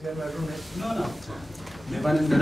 Camerounais. Non, non. Mais van in de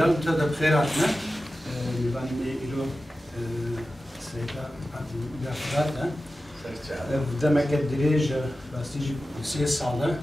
سي سالا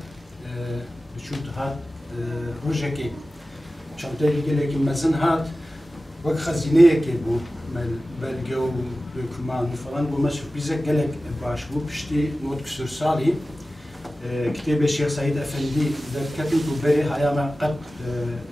بشوت هات روجكي چونتا گلکی مزن هات وەک خەزینەیەکێ بوو بەلگە و بکومان فڵان بۆ مە سورپیزە باش بوو پشتی مۆت سوور ساڵی haya me qet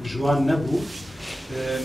jiwan nebû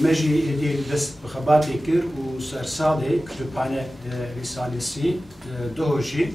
me jî hêdî dest bi xebatê kir û sersalê kütüphane Risalesî duho jî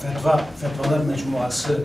fetva fetvalar mecmuası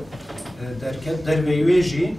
derket dervê wê jî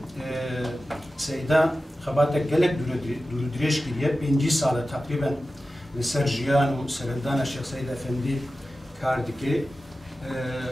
Seyda xebatek gelek dûr dirêj kiriye pêncî sale takriben li ser jiyan û serendana Şêx Saîd Efendî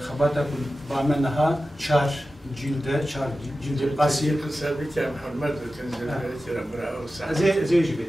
خباتكم بعملناها شهر جلدة شهر جلدة قاسية تسابيك يا محمد وتنزل عليك ربنا زي زي جبل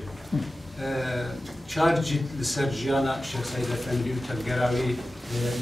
شهر جلد لسرجيانا الشيخ سيد الفندي وتلقراوي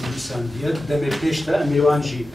نویسان دید دمی پیش تا میوان جی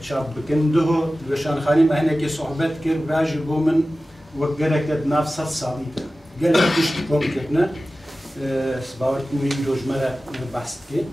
چاب بکنده و وشان خانیم اهنه صحبت کرد باجی بو و وگرک داد ناف ست سالی ده گلک تشتی کم کرنه سباورت موین دوجمه بحث کرد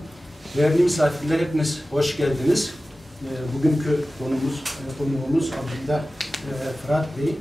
Değerli misafirler hepiniz hoş geldiniz. E, bugünkü konumuz, e, konuğumuz Abdullah e, Fırat Bey.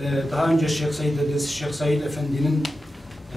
E, daha önce Şeyh Said dedesi Şeyh Said Efendi'nin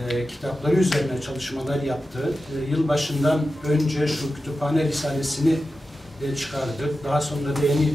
e, kitapları üzerine çalışmalar yaptı. E, yılbaşından önce şu kütüphane risalesini e, çıkardık. Daha sonra da yeni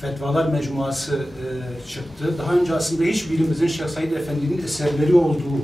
Fetvalar Mecmuası e, çıktı. Daha önce aslında hiçbirimizin Şeyh Said Efendi'nin eserleri olduğu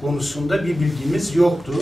konusunda bir bilgimiz yoktu.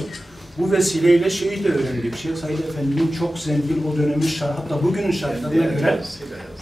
Bu vesileyle şeyi de öğrendik. Şeyh Said Efendi'nin çok zengin o dönemin şart, hatta bugünün şartlarına göre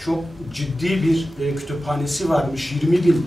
çok ciddi bir e, kütüphanesi varmış. 20 bin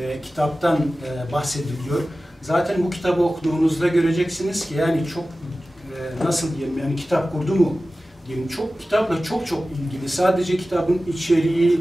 e, kitaptan e, bahsediliyor. Zaten bu kitabı okuduğunuzda göreceksiniz ki yani çok e, nasıl diyelim yani kitap kurdu mu diyelim çok kitapla çok çok ilgili. Sadece kitabın içeriği,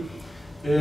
e,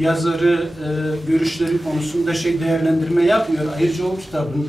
yazarı, e, görüşleri konusunda şey değerlendirme yapmıyor. Ayrıca o kitabın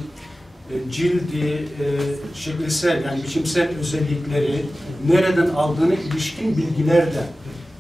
e, cildi, e, e, şekilsel yani biçimsel özellikleri nereden aldığını ilişkin bilgiler de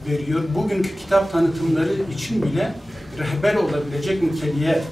veriyor. Bugünkü kitap tanıtımları için bile rehber olabilecek niteliğe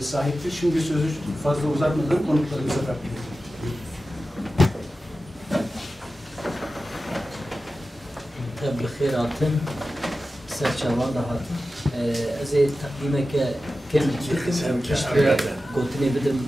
sahiptir. Şimdi sözü fazla uzatmadan konuklarımıza bırakıyorum. Tabii hayratın, serçavan da hatın. از تقدیمه که کم بکم گوتنی بدم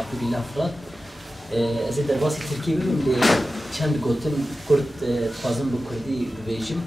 عبدالله فراد از درباسی ترکی ببین لی چند گوتن کرد خوازم به کردی ببیجم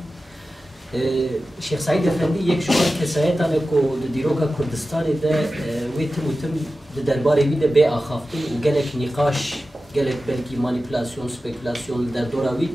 شیخ سعید افندی یک شما کسایتانه که در دیروکا کردستانی ده ویتم ویتم در درباره وی ده بی آخافتی و گلک نقاش گلک بلکی مانیپولاسیون سپیکولاسیون در دوراوی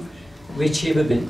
وی چه ببین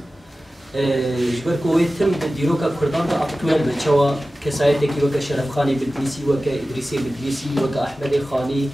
جبر کو تم دیروکا کردان دا اکتوال بچوا کسایتی کی وک شرف خانی بدلیسی وک ادریسی بدلیسی وک احمد خانی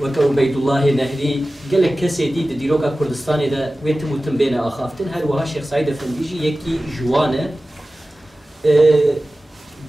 وک عبید الله نهری قال کسی دی دیروکا کردستان دا ویتم وتم بین اخافتن هر وها شیخ سعید افندیجی یکی جوانه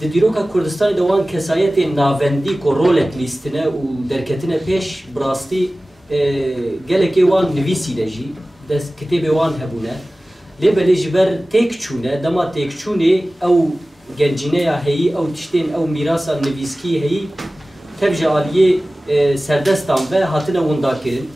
د دیروکا کردستان دا وان کسایت ناوندی کو رولک لیستنه و درکتنه پیش براستی گلکی وان نویسی دجی دست کتاب وان هبونه لێ بەلێژ بەر تێک چوونە دەما تێک چوونێ ئەو گەنجینەیە هەیە ئەو تشتێن ئەو میراسە نویسکی هەیە تەبژە عالیە آه، سەردەستان بە هاتنە وەنداکردن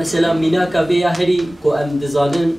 مثلا میناکە بێ یا هەری کۆ ئەم دزانن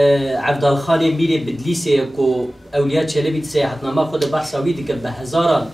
آه، عبدالخانێ میرێ بدلیسێ کۆ ئەولیا چەلەبی سەیحەتنامە خۆدە بەحساوی دکە بە هەزاران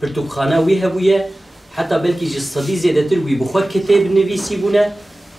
پرتوبخانە وی هەبووە حتا بلکی جی صدی زیدەتر وی بخوا کتێب نویسی بوونە.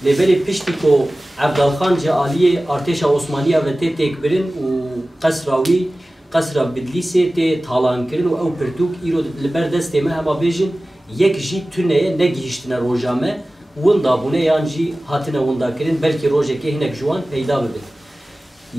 لبری پشتی کو عبدالخان جالیه ارتش عثمانی و تی تک برن و قصراوی قصر بدلیسه تی تالان کرن و او پرتوک ایرو لبر دسته ما هما بیجن یک جی تونه نگیشتنه روجامه وندا بونه یان جی هاتنه وندا کرن بلکه روجه که هنک جوان پیدا ببین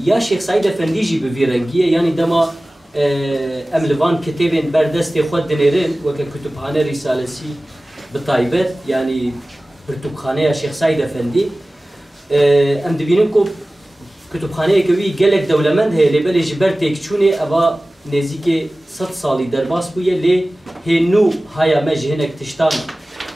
یا شیخ سعید افندی جی بویرنگیه یعنی دما ام لوان کتابین بردست خود دنیرن وکه کتبخانه رسالسی بتایبت یعنی پرتوبخانەیە شێخسای دەفەندی ئەم دەبینم کۆ کتوبخانەیەکە وی گەلێک دەوڵەمەند هەیە لێبەلێژی بەر تێکچوونێ ئەوە نێزیکێ سەد ساڵی دەرباس بووە لێ هێن و هایا مەژ هێنێک تشتان.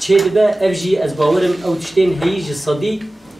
چێ دەبە ئەڤژی ئەس باوەرم ئەو تشتێن هەیژ سەدی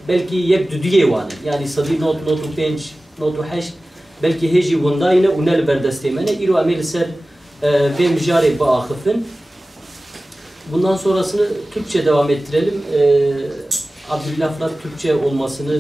بەلکی یەک دو دوێ وانە یعنی سەدی نۆت نۆت و پێنج نۆت و هەشت بەلکی هێژی وەنداینە و نە لە بەردەستێ منە ئیرو ئەمێ لەسەر بێمژارێک بە ئاخفن Bundan sonrasını Türkçe devam ettirelim. E, Abdülillah Fırat Türkçe olmasını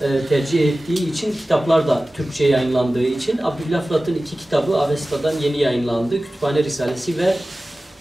e, tercih ettiği için kitaplar da Türkçe yayınlandığı için Abdülillah Fırat'ın iki kitabı Avesta'dan yeni yayınlandı. Kütüphane Risalesi ve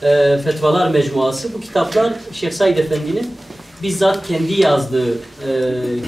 e, Fetvalar Mecmuası. Bu kitaplar Şeyh Said Efendi'nin bizzat kendi yazdığı e,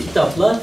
kitaplar.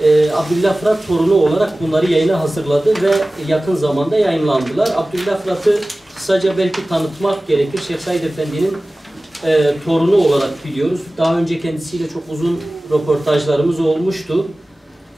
E, Abdülillah Fırat torunu olarak bunları yayına hazırladı ve yakın zamanda yayınlandılar. Abdülillah Fırat'ı kısaca belki tanıtmak gerekir. Şeyh Said Efendi'nin e, torunu olarak biliyoruz. Daha önce kendisiyle çok uzun röportajlarımız olmuştu.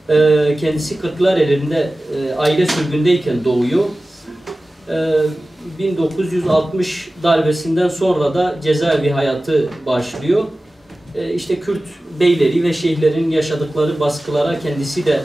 E, kendisi Kırklareli'nde e, aile sürgündeyken doğuyor. E, 1960 darbesinden sonra da cezaevi hayatı başlıyor. E, işte Kürt beyleri ve şeyhlerin yaşadıkları baskılara kendisi de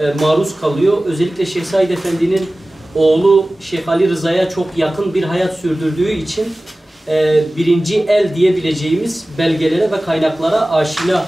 e, maruz kalıyor. Özellikle Şeyh Said Efendi'nin oğlu Şeyh Ali Rıza'ya çok yakın bir hayat sürdürdüğü için e, birinci el diyebileceğimiz belgelere ve kaynaklara aşina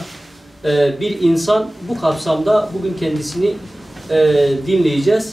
e, bir insan bu kapsamda bugün kendisini e, dinleyeceğiz.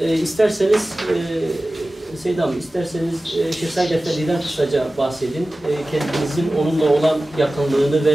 E, isterseniz e, Seyit isterseniz e, Şeyh Said Efendi'den kısaca bahsedin. E, kendinizin onunla olan yakınlığını ve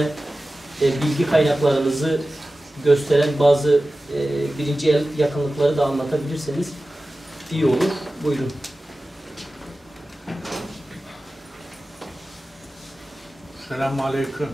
e, bilgi kaynaklarınızı gösteren bazı e, birinci el yakınlıkları da anlatabilirseniz iyi olur. Buyurun. Selamun Aleyküm.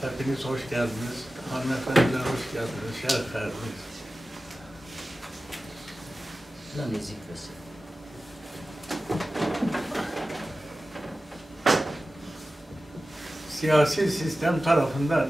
Hepiniz hoş geldiniz. Hanımefendiler hoş geldiniz. Şeref verdiniz. La nezik. Siyasi sistem tarafından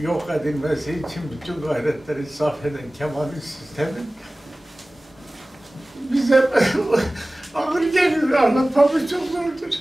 yok edilmesi için bütün gayretleri sarf eden Kemalist sistemin bize ağır geliyor anlatmamız çok zordur.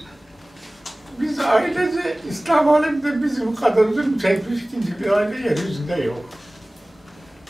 Biz ailece İslam aleminde bizim kadar zulüm çekmiş ikinci bir aile yeryüzünde yok.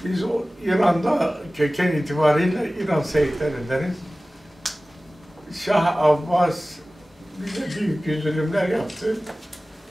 Biz o İran'da köken itibariyle İran Seyitlerinden'iz. Şah Abbas bize büyük zulümler yaptı.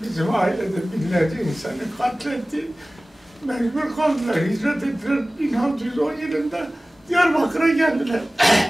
Bizim ailede binlerce insanı katletti. Mecbur kaldılar, hicret ettiler. 1610 yılında Diyarbakır'a geldiler.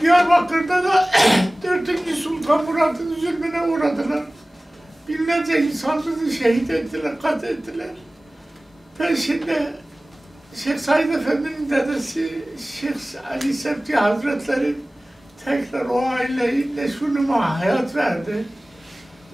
Diyarbakır'da da 4. Sultan Murat'ın zulmüne uğradılar. Binlerce insanımızı şehit ettiler, katlettiler. Peşinde Şeyh Said Efendi'nin dedesi Şeyh Ali Septi Hazretleri tekrar o aileyi Neşunuma hayat verdi.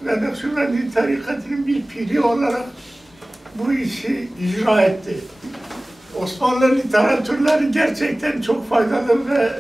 Ve Nakşibendi tarikatının bir piri olarak bu işi icra etti. Osmanlı literatürleri gerçekten çok faydalı ve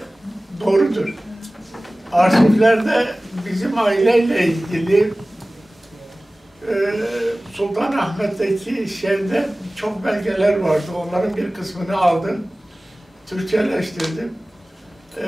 doğrudur. Arşivlerde bizim aileyle ilgili e, Sultan Ahmet'teki şeyde çok belgeler vardı. Onların bir kısmını aldım. Türkçeleştirdim. E,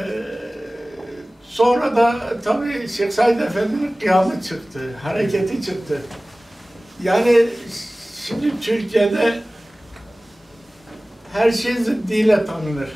sonra da tabii Şeyh Said Efendi'nin kıyamı çıktı. Hareketi çıktı. Yani şimdi Türkiye'de her şey zıddıyla tanınır.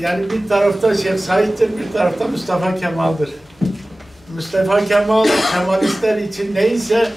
Yani bir tarafta Şeyh Said'dir, bir tarafta Mustafa Kemal'dir. Mustafa Kemal, Kemalistler için neyse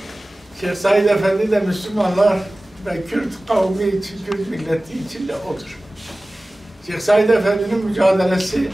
Şeyh Said Efendi de Müslümanlar ve Kürt kavmi için, Kürt milleti için de odur. Şeyh Said Efendi'nin mücadelesi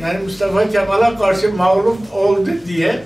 yani Mustafa Kemal'a karşı mağlup oldu diye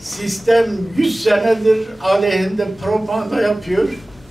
sistem 100 senedir aleyhinde propaganda yapıyor,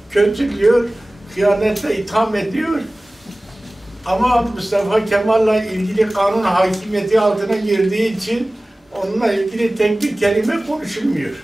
kötülüyor, hıyanetle itham ediyor. Ama Mustafa Kemal'la ilgili kanun hakimiyeti altına girdiği için onunla ilgili tek bir kelime konuşulmuyor.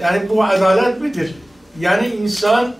Yani bu adalet midir? Yani insan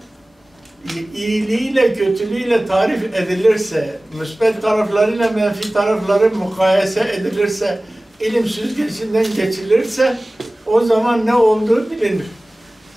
iyiliğiyle kötülüğüyle tarif edilirse, müsbet taraflarıyla menfi tarafları mukayese edilirse, ilim süzgecinden geçilirse o zaman ne olduğu bilinir.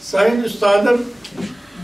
Sayın Üstadım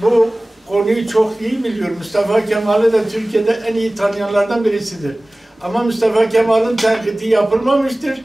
bu konuyu çok iyi biliyor. Mustafa Kemal'i de Türkiye'de en iyi tanıyanlardan birisidir. Ama Mustafa Kemal'in tenkidi yapılmamıştır.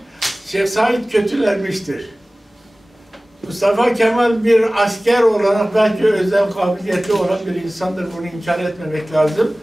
Şeyh Said kötülenmiştir. Mustafa Kemal bir asker olarak belki özel kabiliyeti olan bir insandır. Bunu inkar etmemek lazım.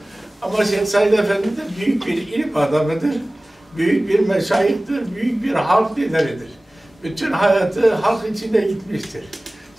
Ama Şeyh Said Efendi de büyük bir ilim adamıdır. Büyük bir meşayihtir. Büyük bir halk lideridir. Bütün hayatı halk içinde gitmiştir.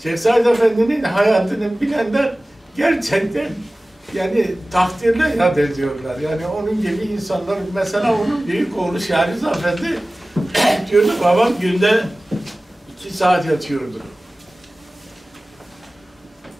Şeyh Said Efendi'nin hayatını bilenler gerçekten yani takdirle yad ediyorlar. Yani onun gibi insanlar mesela onun büyük oğlu Şahriz Efendi diyordu babam günde iki saat yatıyordu.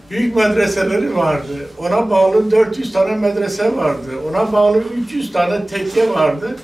Büyük medreseleri vardı. Ona bağlı 400 tane medrese vardı. Ona bağlı 300 tane tekke vardı.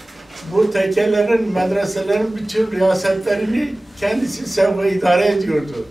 Bu tekkelerin, medreselerin bütün riyasetlerini kendisi sevk ve idare ediyordu.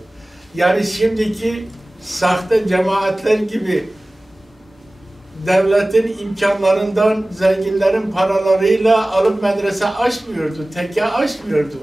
Yani şimdiki sahte cemaatler gibi devletin imkanlarından zenginlerin paralarıyla alıp medrese açmıyordu, tekke açmıyordu.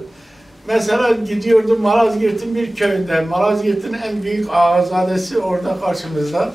Mesela gidiyordu Malazgirt'in bir köyünde, Malazgirt'in en büyük ağazadesi orada karşımızda.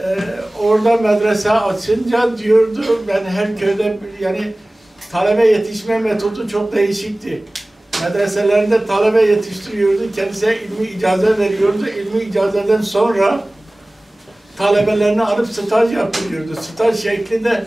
Ee, orada medrese açınca diyordu, ben her köyde yani talebe yetişme metodu çok değişikti. Medreselerinde talebe yetiştiriyordu, kendisine ilmi icaze veriyordu. İlmi icazeden sonra talebelerini alıp staj yaptırıyordu. Staj şekli de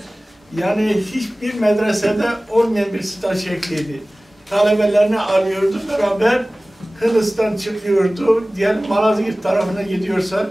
yani hiçbir medresede olmayan bir staj şekliydi. Talebelerini alıyordu beraber Hınıs'tan çıkıyordu. Diyelim Malazgirt tarafına gidiyorsa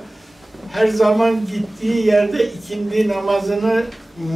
her zaman gittiği yerde ikindi namazını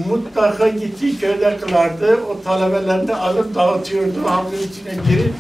mutlaka gittiği köyde kılardı. O talebelerini alıp dağıtıyordu. Halkın içine girip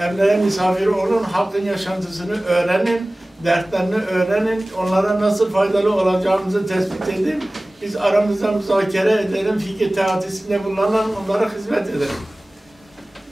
evlere misafir olun, halkın yaşantısını öğrenin, dertlerini öğrenin, onlara nasıl faydalı olacağımızı tespit edin. Biz aramızda müzakere edelim, fikir teatisinde bulunan onlara hizmet edelim.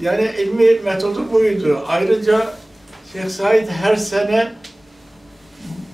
Yani ilmi metodu buydu. Ayrıca Şeyh Said her sene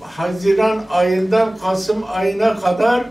Haziran ayından Kasım ayına kadar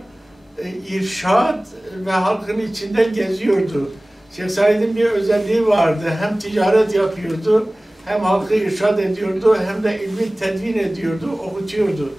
e, irşad ve halkın içinde geziyordu. Şeyh Said'in bir özelliği vardı. Hem ticaret yapıyordu, hem halkı irşad ediyordu, hem de ilmi tedvin ediyordu, okutuyordu.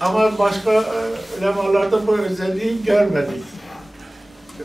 Ama başka e, ulemalarda bu özelliği görmedik.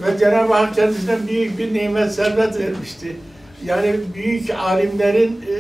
Ve Cenab-ı Hak kendisine büyük bir nimet servet vermişti. Yani büyük alimlerin e,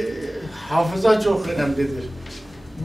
hafıza çok önemlidir.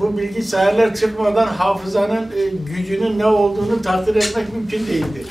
Bu bilgisayarlar çıkmadan hafızanın e, gücünün ne olduğunu takdir etmek mümkün değildir.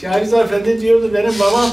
Şahriz Efendi diyordu benim babam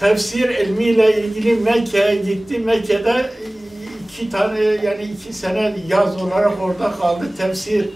tefsir ilmiyle ilgili Mekke'ye gitti. Mekke'de iki tane yani iki sene yaz olarak orada kaldı. Tefsir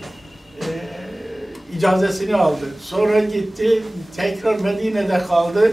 icazesini aldı. Sonra gitti tekrar Medine'de kaldı.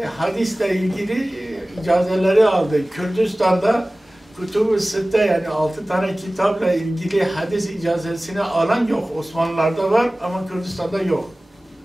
E, hadisle ilgili e, icazeleri aldı. Kürdistan'da Kutubu Sitte yani altı tane kitapla ilgili hadis icazesini alan yok. Osmanlılarda var ama Kürdistan'da yok.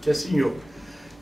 Kesin yok.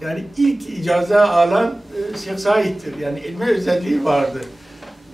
Yani ilk icaze alan e, Şeyh Said'tir. Yani ilmi özelliği vardır.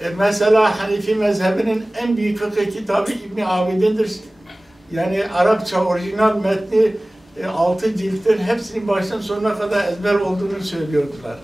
E, mesela Hanifi mezhebinin en büyük fıkıh kitabı İbn Abidin'dir. Yani Arapça orijinal metni e, altı cilttir. Hepsinin baştan sonuna kadar ezber olduğunu söylüyordular.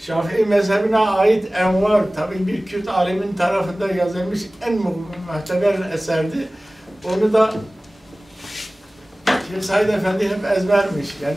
Şafii mezhebine ait Envar, tabi bir Kürt alimin tarafından yazılmış en muhteber eserdi. Onu da Şeyh Said Efendi hep ezbermiş. Yani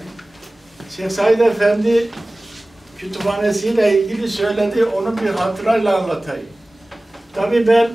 Şeyh Said Efendi kütüphanesiyle ilgili söyledi, onu bir hatırayla anlatayım. Tabi ben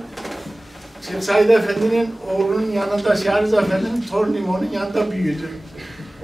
Şeyh Said Efendi'nin oğlunun yanında, Şahriz Efendi'nin torunum onun yanında büyüdüm.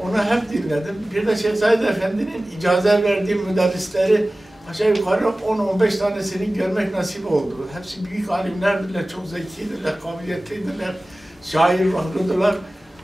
Onu hep dinledim. Bir de Şeyh Said Efendi'nin icazet verdiği müderrisleri aşağı yukarı 10-15 tanesini görmek nasip oldu. Hepsi büyük alimlerdiler, çok zekidirler, kabiliyetliydiler, şair ruhludular.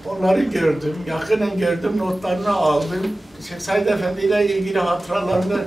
Onları gördüm, yakından gördüm, notlarını aldım. Şeyh Said Efendi ile ilgili hatıralarını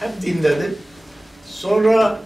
hep dinledim. Sonra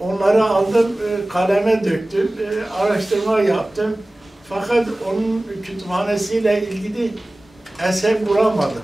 onları aldım, e, kaleme döktüm, e, araştırma yaptım. Fakat onun kütüphanesiyle ilgili eser bulamadım.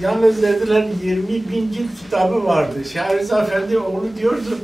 Yalnız dediler 20 bin cilt kitabı vardı. Şahriz Efendi oğlu diyordu,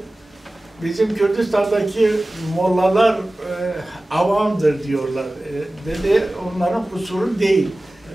bizim Kürdistan'daki mollalar e, avamdır diyorlar. E, dedi onların kusuru değil.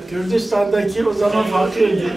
Kürdistan'daki o zaman fakirdi.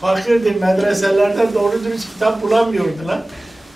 Fakirdi, medreselerde doğru dürüst kitap bulamıyordular.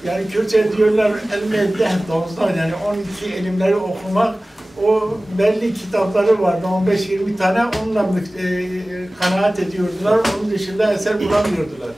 Yani Kürtçe diyorlar elmette domuzdan yani 12 elimleri okumak o belli kitapları vardı 15-20 tane onunla e, kanaat ediyordular. Onun dışında eser bulamıyordular.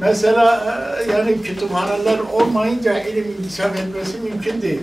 Mesela e, yani kütüphaneler olmayınca ilim inkişaf etmesi mümkün değil.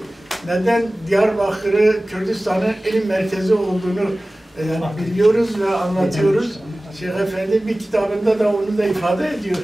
Neden Diyarbakır'ı Kürdistan'ın ilim merkezi olduğunu e, yani biliyoruz ve anlatıyoruz. Şeyh Efendi bir kitabında da onu da ifade ediyor.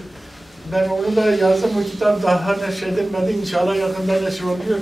Ben onu da yazdım, o kitap daha neşredilmedi. İnşallah yakında neşr oluyor.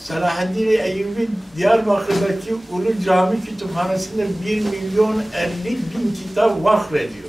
Selahaddin Eyyubi Diyarbakır'daki Ulu Cami Kütüphanesi'nde 1 milyon 50 bin kitap vakfediyor.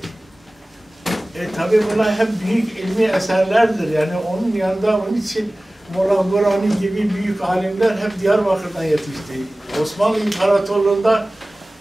E tabi bunlar hep büyük ilmi eserlerdir. Yani onun yanında onun için Molla Burani gibi büyük alimler hep Diyarbakır'dan yetişti. Osmanlı İmparatorluğu'nda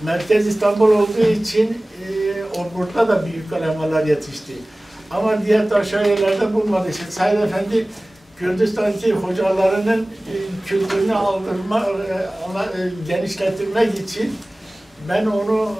Merkez İstanbul olduğu için e, burada da büyük ulemalar yetişti. Ama diğer aşağı yerlerde bulmadı. İşte Said Efendi Kürdistan'daki hocalarının e, kültürünü aldırma, e, e, genişletirmek için ben onu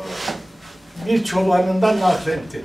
bir çobanından naklettim.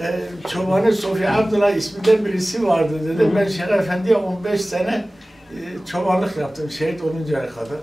E, çobanı Sofi Abdullah isminde birisi vardı dedi. Ben Şeyh Efendi'ye 15 sene çobanlık yaptım şehit oluncaya kadar.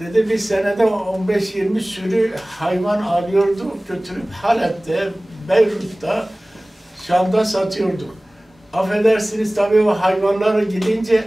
Dedi bir senede 15-20 sürü hayvan alıyorduk, götürüp Halep'te, Beyrut'ta, Şam'da satıyorduk. Affedersiniz tabii o hayvanlara gidince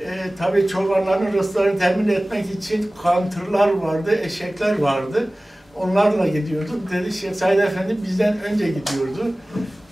e, tabii çobanların rızklarını temin etmek için kantırlar vardı, eşekler vardı. Onlarla gidiyorduk. Dedi Şeyh Said Efendi bizden önce gidiyordu.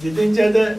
Gidince de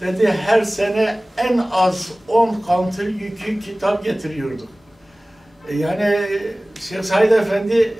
dedi her sene en az 10 kantır yükü kitap getiriyorduk. E, Yani Şeyh Said Efendi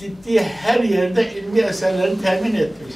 gittiği her yerde ilmi eserlerini temin etmiş.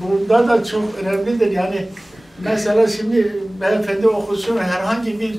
Burada da çok önemlidir. Yani mesela şimdi beyefendi okusun herhangi bir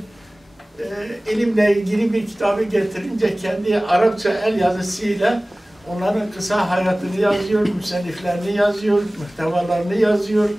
e, ilimle ilgili bir kitabı getirince kendi Arapça el yazısıyla onların kısa hayatını yazıyor, müsenniflerini yazıyor, muhtevalarını yazıyor,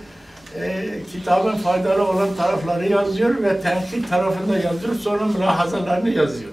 e, kitabın faydalı olan tarafları yazıyor ve tenkit tarafında yazıyor, sonra mülahazalarını yazıyor.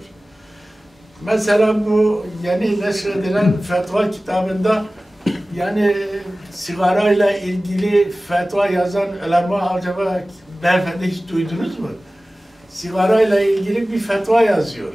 Mesela bu yeni neşredilen fetva kitabında yani sigarayla ilgili fetva yazan ulema acaba beyefendi hiç duydunuz mu? Sigarayla ilgili bir fetva yazıyor.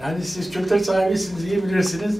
Yani siz kültür sahibisiniz, iyi bilirsiniz.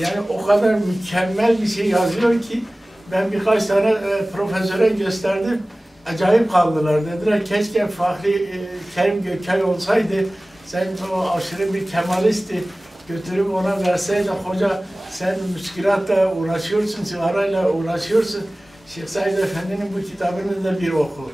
Yani o kadar mükemmel bir şey yazıyor ki ben birkaç tane e, profesöre gösterdim. Acayip kaldılar. Dediler keşke Fahri e, Kerim Gökay olsaydı sen o aşırı bir kemalisti götürüp ona verseydin hoca sen müskilatla uğraşıyorsun, sigarayla uğraşıyorsun. Şeyh Said Efendi'nin bu kitabını da bir oku.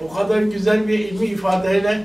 O kadar güzel bir ilmi ifadeyle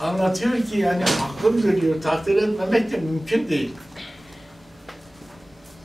anlatıyor ki yani aklım görüyor, takdir etmemek de mümkün değil.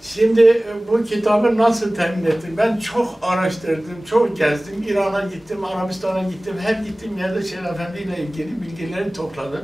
Şimdi e, bu kitabı nasıl temin ettim? Ben çok araştırdım, çok gezdim. İran'a gittim, Arabistan'a gittim. Her gittiğim yerde Şeyh Efendi ile ilgili bilgileri topladım.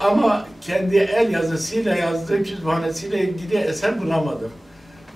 Ama kendi el yazısıyla yazdığı kütüphanesiyle ilgili eser bulamadım.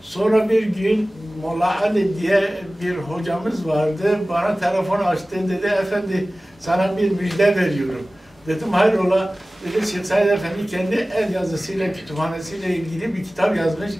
Sonra bir gün Molla Ali diye bir hocamız vardı. Bana telefon açtı. Dedi efendi sana bir müjde veriyorum. Dedim hayrola. Dedi Şeyh Efendi kendi el yazısıyla kütüphanesiyle ilgili bir kitap yazmış.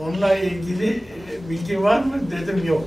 Onunla ilgili e, bilgi var mı? Dedim yok.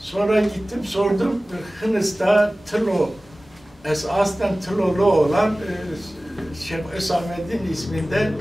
Sonra gittim sordum. Hınıs'ta Tılo esasen Tılolu olan e, Şeyh Esameddin isminde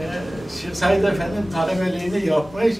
e, Said Efendi'nin talebeliğini yapmış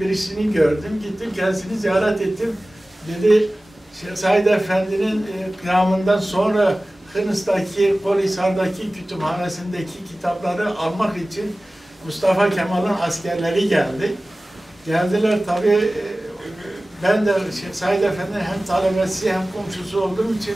birisini gördüm. Gittim kendisini ziyaret ettim. Dedi Şeyh Said Efendi'nin e, kıyamından sonra Hınıs'taki, Kolisar'daki kütüphanesindeki kitapları almak için Mustafa Kemal'in askerleri geldi. Geldiler tabii e, ben de Said Efendi'nin hem talebesi hem komşusu olduğum için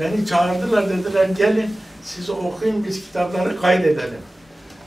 beni çağırdılar dediler gelin siz okuyun biz kitapları kaydedelim.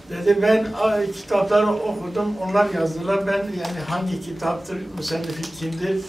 Dedi ben kitapları okudum onlar yazdılar. Ben yani hangi kitaptır müsennifi kimdir?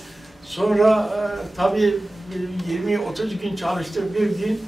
Sonra e, tabii 20-30 gün çalıştım bir gün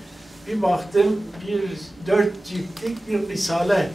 bir baktım bir dört ciltlik bir risale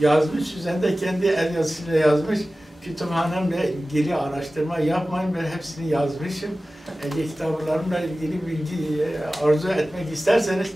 yazmış. Üzerinde kendi el yazısıyla yazmış. Kütüphanemle ilgili araştırma yapmayın ben hepsini yazmışım. Eli kitaplarımla ilgili bilgi e, arzu etmek isterseniz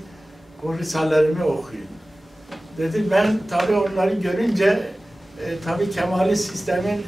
o risallerimi okuyun. Dedi ben tabii onları görünce e, tabii Kemali sistemin e,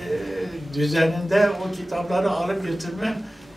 düzeninde o kitapları alıp götürmem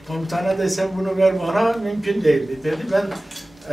komutana desem bunu ver bana mümkün değildi. Dedi ben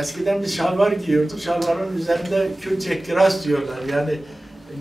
eskiden bir şalvar giyiyorduk. Şalvarın üzerinde Kürtçe kiraz diyorlar. Yani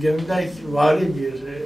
gömlek vari bir e,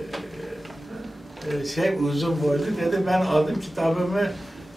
e, şey uzun boylu. Dedi ben aldım kitabımı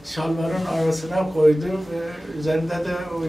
şalvarın arasına koydum. E, üzerinde de o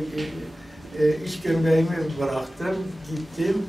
e, iş gömleğimi bıraktım. Gittim.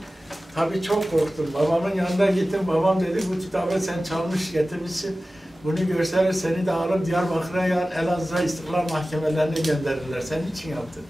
Tabii çok korktum. Babamın yanına gittim. Babam dedi bu kitabı sen çalmış getirmişsin. Bunu görseler seni de alıp Diyarbakır'a yani Elazığ'a istiklal mahkemelerine gönderirler. Sen için yaptın.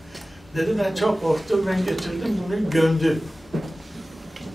Dedi ben çok korktum, ben götürdüm bunu gömdüm.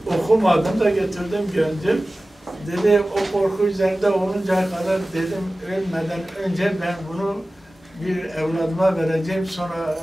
Okumadım da götürdüm gömdüm. Dedi o korku üzerinde oluncaya kadar dedim ölmeden önce ben bunu bir evladıma vereceğim sonra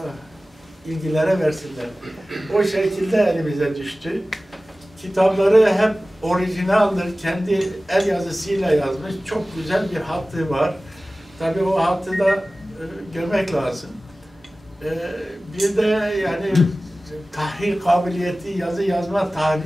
ilgilere versinler. O şekilde elimize düştü. Kitapları hep orijinaldir. Kendi el yazısıyla yazmış. Çok güzel bir hattı var. Tabii o hattı da e, görmek lazım. E, bir de yani tahrir kabiliyeti, yazı yazma, tarih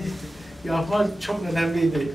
yapma çok önemliydi.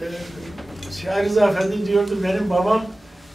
E, Şair Rıza Efendi diyordu, benim babam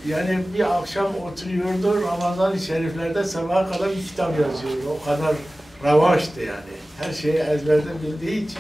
yani bir akşam oturuyordu, Ramazan-ı Şeriflerde sabaha kadar bir kitap yazıyordu. O kadar ravaştı yani. Her şeyi ezberden bildiği için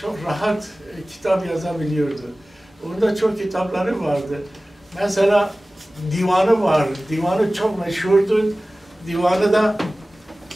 çok rahat e, kitap yazabiliyordu. Orada çok kitapları vardı. Mesela divanı var. Divanı çok meşhurdu. Divanı da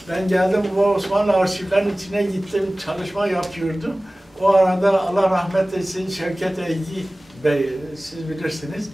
ben geldim bu Osmanlı arşivlerinin içine gittim, çalışma yapıyordum. O arada Allah rahmet etsin Şevket Eygi Bey, siz bilirsiniz.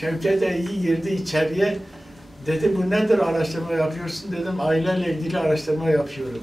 Şevket Eygi girdi içeriye. Dedi bu nedir araştırma yapıyorsun? Dedim aileyle ilgili araştırma yapıyorum.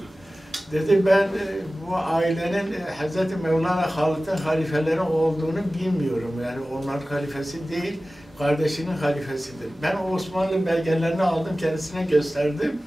Dedi ben e, bu ailenin e, Hz. Mevlana Halid'in halifeleri olduğunu bilmiyorum. Yani onlar halifesi değil, kardeşinin halifesidir. Ben o Osmanlı belgelerini aldım, kendisine gösterdim.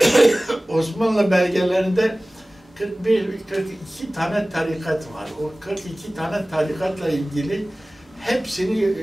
Osmanlı belgelerinde 41, 42 tane tarikat var. O 42 tane tarikatla ilgili hepsini e,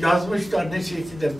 yazmışlar ne şekilde.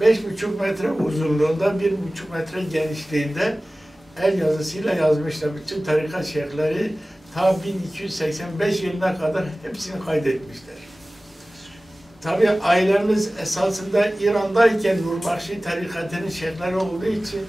5,5 metre uzunluğunda, 1,5 metre genişliğinde el yazısıyla yazmışlar. Bütün tarikat şeyhleri ta 1285 yılına kadar hepsini kaydetmişler. Tabi ailemiz esasında İran'dayken Nurbakşi tarikatının şeyhleri olduğu için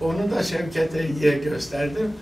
onu da Şevket Eygi'ye gösterdim.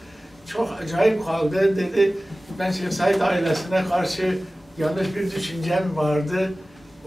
Çok acayip kaldı. Dedi ben Şeyh Said ailesine karşı yanlış bir düşüncem vardı.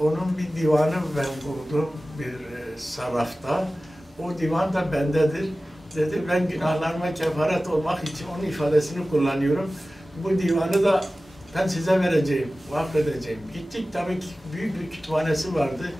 Onun bir divanı ben buldum bir e, sarafta. O divan da bendedir. Dedi ben günahlarıma kefaret olmak için onun ifadesini kullanıyorum. Bu divanı da ben size vereceğim, vakfedeceğim. Gittik tabii ki büyük bir kütüphanesi vardı.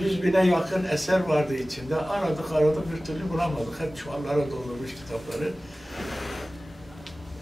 Yüz bine yakın eser vardı içinde. Aradık aradık bir türlü bulamadık. Hep çuvallara doldurmuş kitapları.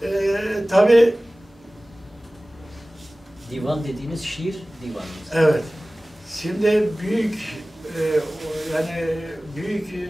Ee, tabii Divan dediğiniz şiir divanı. Evet. Şimdi büyük e, yani büyük e,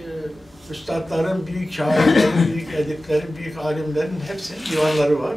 üstadların, büyük şairlerin, büyük ediplerin, büyük alimlerin hepsinin divanları var.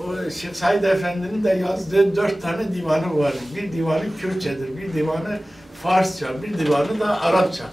O Şeyh Said Efendi'nin de yazdığı dört tane divanı var. Bir divanı Kürtçedir, bir divanı Farsça, bir divanı da Arapça.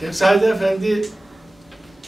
Şeyh Said Efendi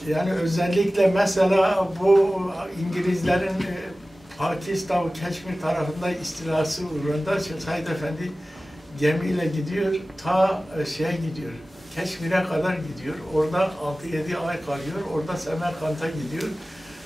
yani özellikle mesela bu İngilizlerin e, Pakistan, Keşmir tarafında istilası uğrunda Said Efendi gemiyle gidiyor, ta e, şeye gidiyor, Keşmir'e kadar gidiyor. Orada 6-7 ay kalıyor, orada Semerkant'a gidiyor.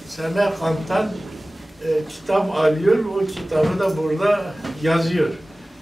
Semerkant'tan e, kitap alıyor, o kitabı da burada yazıyor.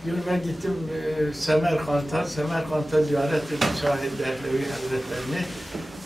Diyor ben gittim e, Semerkant'a, Semerkant'a ziyaret ettim Şahit Dehlevi Hazretlerini.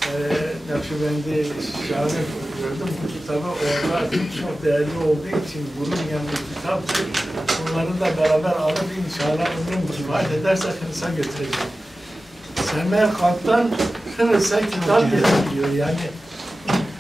E, Nakşibendi Şahı gördüm. Bu kitabı orada çok değerli olduğu için bulunmayan bir kitaptır. Bunları da beraber alıp inşallah ömrüm kifayet ederse Hınıs'a götüreceğim. Semerkant'tan Hınıs'a kitap getiriyor yani.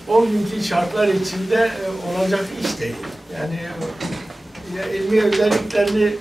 O günkü şartlar içinde e, olacak iş değil. Yani e, ya ilmi özelliklerini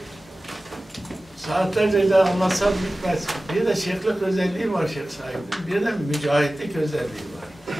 saatlerce de anlatsam bitmez. Bir de şeyhlik özelliği var Şeyh Said'in. Bir de mücahitlik özelliği var.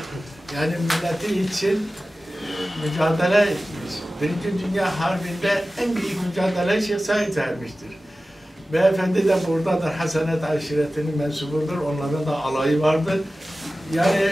Yani milleti için e, mücadele etmiş. Birinci Dünya Harbi'nde en büyük mücadele Şeyh Said vermiştir. Beyefendi de buradadır. Hasenet aşiretinin mensubudur. Onların da alayı vardır. Yani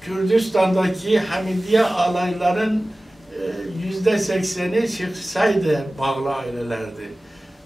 Kürdistan'daki Hamidiye alayların e, yüzde sekseni Şeyh Said'e bağlı ailelerdi.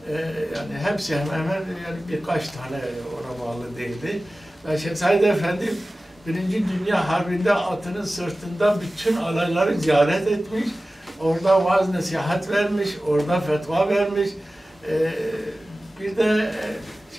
E, Yani hepsi hemen hemen yani birkaç tane ona bağlı değildi. Ve Şeyh Said Efendi Birinci Dünya Harbi'nde atının sırtında bütün alayları ziyaret etmiş. Orada vaaz nasihat vermiş, orada fetva vermiş. E, Bir de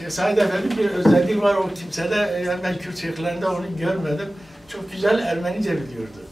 e, Said Efendi bir özelliği var o kimsede, yani ben Kürt onu görmedim. Çok güzel Ermenice biliyordu.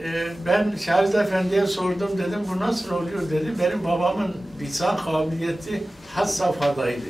Ee, ben Şahriz Efendi'ye sordum dedim bu nasıl oluyor dedi. Benim babamın lisan kabiliyeti has safhadaydı.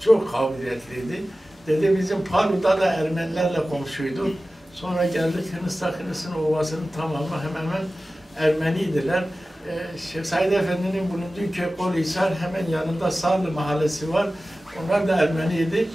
Çok kabiliyetliydi. Dedi bizim Palu'da da Ermenilerle komşuydu. Sonra geldik Hınıs'ta Hınıs'ın ovasının tamamı hemen hemen Ermeniydiler. Ee, Said Efendi'nin bulunduğu köy Koluhisar hemen yanında Sarlı mahallesi var. Onlar da Ermeniydi.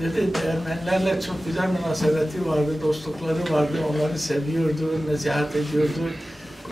Dedi Ermenilerle çok güzel münasebeti vardı, dostlukları vardı. Onları seviyordu, nasihat ediyordu.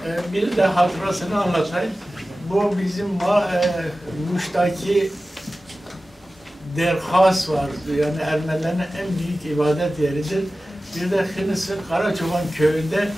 Ee, bir de hatırasını anlatayım. Bu bizim e, Muş'taki derhas vardı. Yani Ermenilerin en büyük ibadet yeridir. Bir de Hınıs'ın Karaçoban köyünde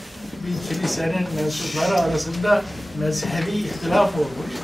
bir kilisenin mensupları arasında mezhebi ihtilaf olmuş.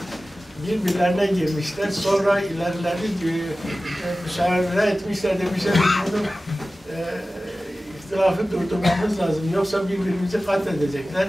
Birbirlerine girmişler. Sonra ilerlerini e, etmişler. Demişler bunu e, ihtilafı durdurmamız lazım. Yoksa birbirimizi katledecekler.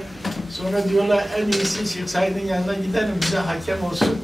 Sonra diyorlar en iyisi Şeyh Said'in yanına gidelim bize hakem olsun.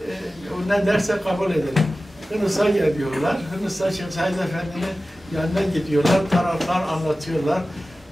E, o ne derse kabul edelim. Hınıs'a geliyorlar. Hınıs'ta Şeyh Said Efendi'nin yanına gidiyorlar. Taraflar anlatıyorlar.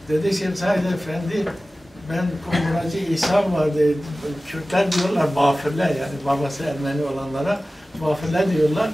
Dedi Şeyh Said Efendi ben Kumracı İsa vardı. Kürtler diyorlar bafirler yani babası Ermeni olanlara bafirler diyorlar.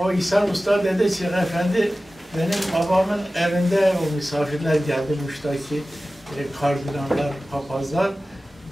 O İsa Usta dedi Şeyh Efendi benim babamın evinde o misafirler geldi Muş'taki e, kardinallar, papazlar.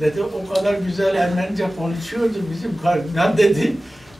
Dedi o kadar güzel Ermenice konuşuyordu bizim kardinal dedi.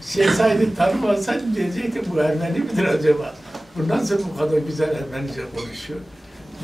Şeyh Said'i tanımasan diyecekti bu Ermeni midir acaba? Bu nasıl bu kadar güzel Ermenice konuşuyor?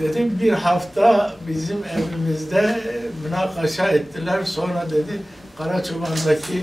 Dedim bir hafta bizim evimizde e, münakaşa ettiler. Sonra dedi Karaçoban'daki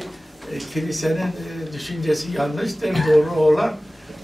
e, kilisenin e, düşüncesi yanlıştır. Doğru olan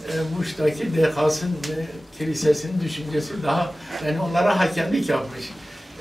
e, Muş'taki Dekas'ın e, kilisesinin düşüncesi daha yani onlara hakemlik yapmış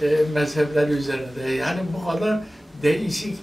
e, mezhepler üzerinde. Yani bu kadar değişik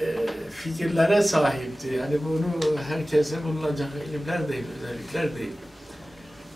e, fikirlere sahipti. Yani bunu herkese bulunacak ilimler değil, özellikler değil.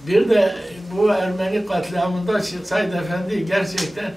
Bir de bu Ermeni katliamında Said Efendi gerçekten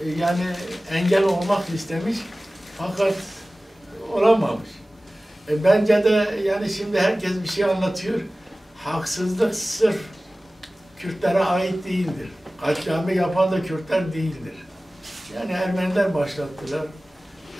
e, yani engel olmak istemiş fakat olamamış. E, bence de yani şimdi herkes bir şey anlatıyor. Haksızlık sırf Kürtlere ait değildir. Katliamı yapan da Kürtler değildir. Yani Ermeniler başlattılar.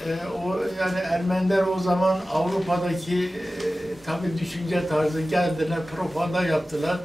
E, o yani Ermeniler o zaman Avrupa'daki e, tabi düşünce tarzı geldiler, propaganda yaptılar.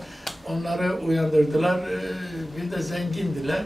Onları uyandırdılar. E, bir de zengindiler.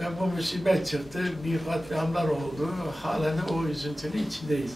Ve bu musibet çıktı. Bir katliamlar oldu. Halen o üzüntünün içindeyiz.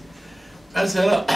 Mesela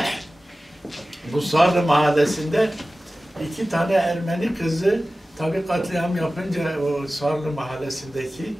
bu Sarı mahallesinde iki tane Ermeni kızı tabi katliam yapınca o Sarlı mahallesindeki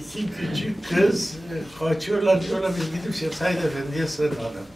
iki küçük kız kaçıyorlar diyorlar biz gidip Şeyh Said Efendi'ye sığınalım.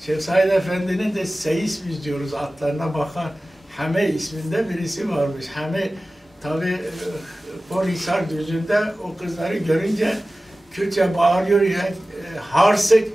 Şeyh Said Efendi'nin de Seyis biz diyoruz atlarına bakan Hame isminde birisi varmış. Hame tabi Polhisar düzünde o kızları görünce Kürtçe bağırıyor ya, e, harsek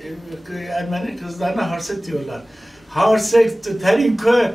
e, Ermeni kızlarına harsek diyorlar. Harsek terin kö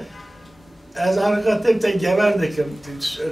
ez arkatek de geberdik.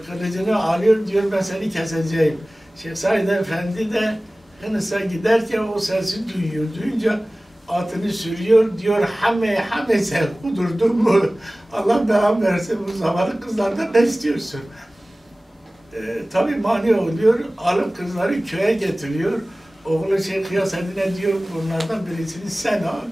Kılıcını alıyor diyor ben seni keseceğim. Şeyh Said Efendi de Hınıs'a giderken o sesi duyuyor. Duyunca atını sürüyor diyor hame hame sen kudurdun mu? Allah belamı versin bu zamanı kızlardan ne istiyorsun? Ee, tabii mani oluyor. Alıp kızları köye getiriyor. Oğlu şey kıyasetine diyor bunlardan birisini sen al.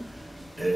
Ee,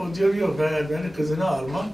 o diyor yok ben beni kızını almam.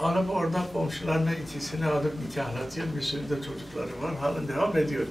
Alıp orada komşularına ikisini alıp nikahlatıyor. Bir sürü de çocukları var. Halen devam ediyor.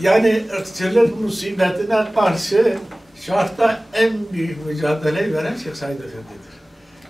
Yani ırkçılık musibetine karşı şartta en büyük mücadeleyi veren Şeyh Said Efendi'dir.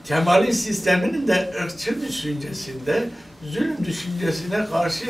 Kemalist sisteminin de ırkçı düşüncesinde, zulüm düşüncesine karşı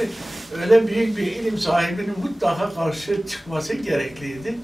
öyle büyük bir ilim sahibinin mutlaka karşı çıkması gerekliydi.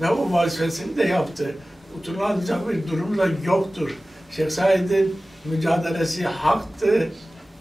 Ve o vazifesini de yaptı. Utanılacak bir durum da yoktur. Şeyh Said'in mücadelesi haktı.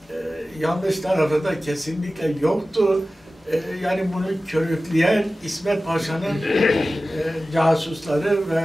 Ee, yanlış tarafı da kesinlikle yoktu. Ee, yani bunu körükleyen İsmet Paşa'nın e, casusları ve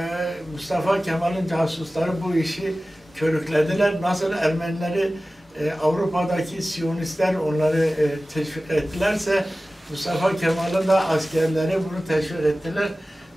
Mustafa Kemal'in casusları bu işi körüklediler. Nasıl Ermenileri e, Avrupa'daki Siyonistler onları e, teşvik ettilerse Mustafa Kemal'in de askerleri bunu teşvik ettiler.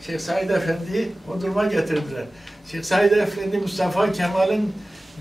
Şeyh Said Efendi'yi o duruma getirdiler. Şeyh Said Efendi Mustafa Kemal'in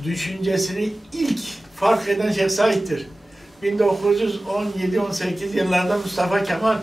düşüncesini ilk fark eden Şeyh Said'dir. 1917-18 yıllarda Mustafa Kemal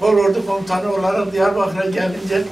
Kolordu Komutanı olarak Diyarbakır'a gelince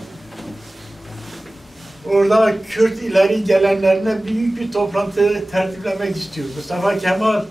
orada Kürt ileri gelenlerine büyük bir toplantı tertiplemek istiyor. Mustafa Kemal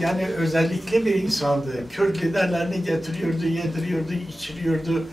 yani özellikli bir insandı. Kürt liderlerini getiriyordu, yediriyordu, içiriyordu.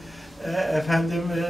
E, efendim e,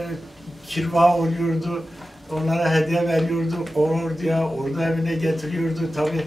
kirva oluyordu. Onlara hediye veriyordu. Orduya, ordu evine getiriyordu. Tabi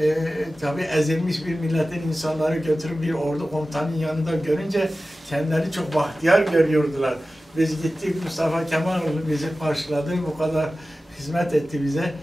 e, tabi ezilmiş bir milletin insanları götürüp bir ordu komutanın yanında görünce kendileri çok bahtiyar görüyordular. Biz gittik Mustafa Kemal bizi karşıladı, bu kadar hizmet etti bize.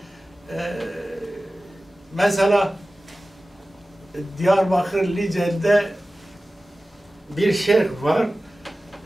E, mesela Diyarbakır Lice'de bir şeyh var.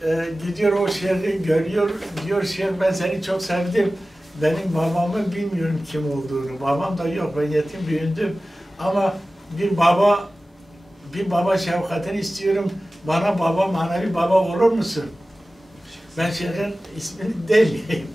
Ee, gidiyor o şeyhi görüyor. Diyor şeyh ben seni çok sevdim. Benim babamı bilmiyorum kim olduğunu. Babam da yok ben yetim büyüdüm. Ama bir baba bir baba şefkatini istiyorum. Bana baba manevi baba olur musun? Ben şeyhin ismini demeyeyim.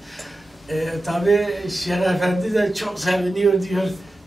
Ee, tabii Şeyh Efendi de çok seviniyor diyor.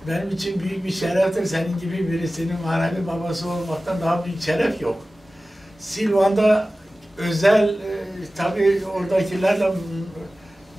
Benim için büyük bir şereftir. Senin gibi birisinin manevi babası olmaktan daha büyük şeref yok. Silvan'da özel, e, tabii oradakilerle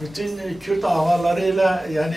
bütün Kürt ağalarıyla yani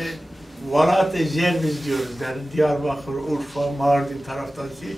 Valat-ı Cerviz diyoruz. Yani Diyarbakır, Urfa, Mardin taraftaki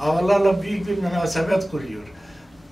ağalarla büyük bir münasebet kuruyor.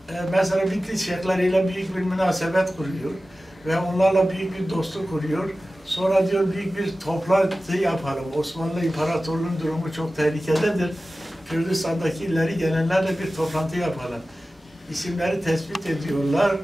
E, mesela Bitlis şeyhleriyle büyük bir münasebet kuruyor ve onlarla büyük bir dostluk kuruyor. Sonra diyor büyük bir toplantı yapalım. Osmanlı İmparatorluğu'nun durumu çok tehlikededir. Kürdistan'daki ileri gelenlerle bir toplantı yapalım. İsimleri tespit ediyorlar.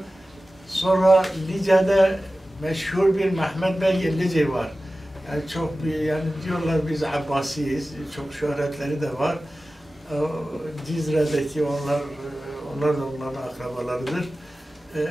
Sonra Lice'de meşhur bir Mehmet Bey Yellice var. Yani çok bir, yani diyorlar biz Abbasiyiz. Çok şöhretleri de var. Ee, Cizre'deki onlar onlar da onların akrabalarıdır. Ee,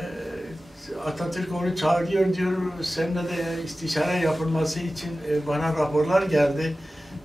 Atatürk onu çağırıyor diyor, seninle de istişare yapılması için e, bana raporlar geldi.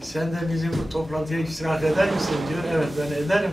Sen de bizim bu toplantıya iştirak eder misin diyor. Evet ben ederim.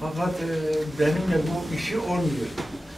Fakat e, benimle bu işi olmuyor.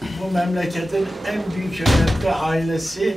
Bu memleketin en büyük şöhretli ailesi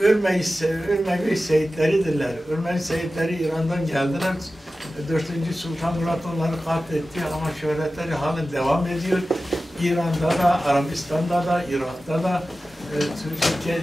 Ürmeyi, Ürmevi Seyitleridirler. Ürmevi Seyitleri İran'dan geldiler. 4. Sultan Murat onları katletti ama şöhretleri halen devam ediyor. İran'da da, Arabistan'da da, Irak'ta da, e, Türkiye, e,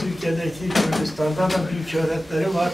Türkiye'deki Kürdistan'da da büyük şöhretleri var.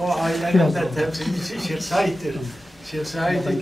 O ailenin de temsilcisi. Şeyh Said'i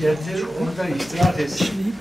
getir, orada iştirak etsin.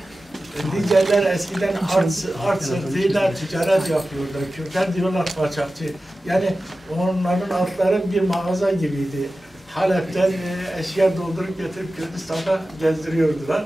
Liceler eskiden art, art sırtıyla ticaret yapıyordu. Kürtler diyorlar kaçakçı. Yani onların altları bir mağaza gibiydi. Halep'ten e, eşya doldurup getirip Kürdistan'da gezdiriyordular.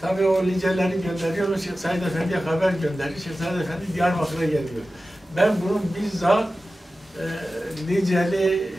Tabii o liceleri gönderiyor, Şeyh Said Efendi'ye haber gönderiyor. Şeyh Said Efendi Diyarbakır'a geliyor. Ben bunu bizzat e, Liceli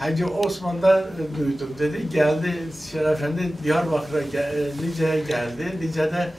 Hacı Osman'dan e, duydum dedi. Geldi Şeyh Efendi Diyarbakır'a, ge- e, Lice'ye geldi. Lice'de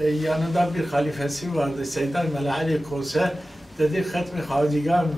e, yanında bir halifesi vardı. Seydar Melali Kose dedi Hatmi Hacigan e,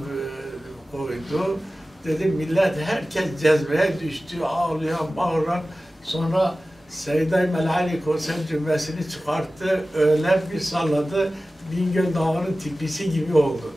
koydu. Dedi millet herkes cezbeye düştü, ağlayan, bağıran. Sonra Seydar Melali Kose cümbesini çıkarttı, öyle bir salladı. Bingöl Dağı'nın tipisi gibi oldu.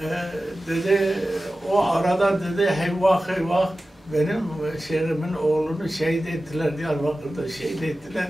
Ee, dedi o arada dedi heyvah heyvah benim şehrimin oğlunu şehit ettiler Diyarbakır'da şehit ettiler.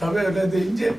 Tabii öyle deyince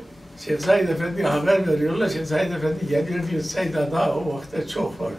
Şeyh Said Efendi'ye haber veriyorlar. Şeyh Said Efendi geliyor diyor Seyda daha o vakte çok var.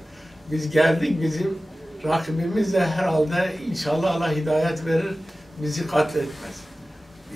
Biz geldik bizim rakibimiz de herhalde inşallah Allah hidayet verir bizi katletmez.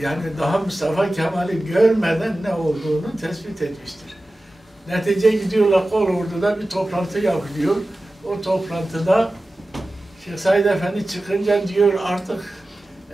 Yani daha Mustafa Kemal'i görmeden ne olduğunu tespit etmiştir. Netice gidiyorlar Kol Ordu'da bir toplantı yapılıyor. O toplantıda Şeyh Said Efendi çıkınca diyor artık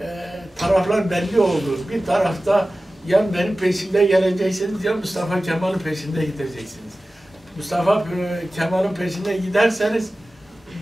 e, taraflar belli oldu. Bir tarafta ya benim peşimde geleceksiniz ya Mustafa Kemal'in peşinde gideceksiniz. Mustafa e, Kemal'in peşinde giderseniz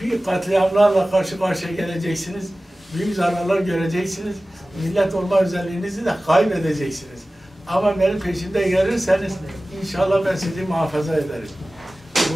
büyük katliamlarla karşı karşıya geleceksiniz. Büyük zararlar göreceksiniz. Millet olma özelliğinizi de kaybedeceksiniz. Ama benim peşimde gelirseniz inşallah ben sizi muhafaza ederim.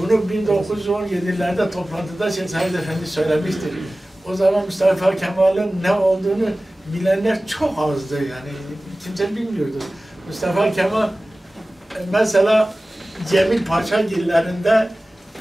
Bunu 1917'lerde toplantıda Şeyh Said Efendi söylemiştir. O zaman Mustafa Kemal'in ne olduğunu bilenler çok azdı yani. Kimse bilmiyordu. Mustafa Kemal mesela Cemil Paşa gillerinde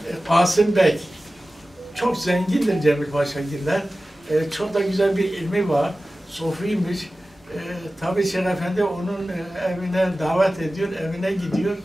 e, Kasım Bey çok zengindir Cemil Paşa giller. E, çok da güzel bir ilmi var. Sofiymiş. E, tabii Şeyh Efendi onun e, evine davet ediyor, evine gidiyor.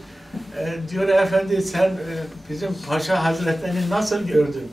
E, diyor efendi sen e, bizim Paşa Hazretlerini nasıl gördün?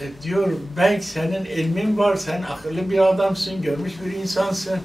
E, diyor ben senin ilmin var, sen akıllı bir adamsın, görmüş bir insansın.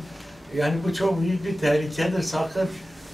Yani bu çok büyük bir tehlikedir sakın.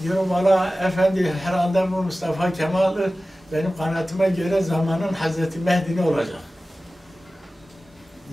Diyorum valla efendi herhalde bu Mustafa Kemal'dir. Benim kanaatime göre zamanın Hazreti Mehdi'ni olacak.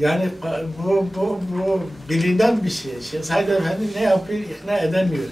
Yani bu, bu, bu bilinen bir şey. Şeyh Said Efendi ne yapıyor ikna edemiyor.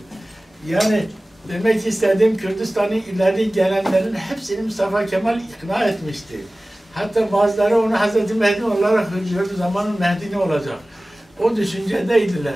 Yani demek istediğim Kürdistan'ın ileri gelenlerin hepsini Mustafa Kemal ikna etmişti. Hatta bazıları onu Hazreti Mehdi olarak görüyordu. Zamanın Mehdi ne olacak? O düşüncedeydiler.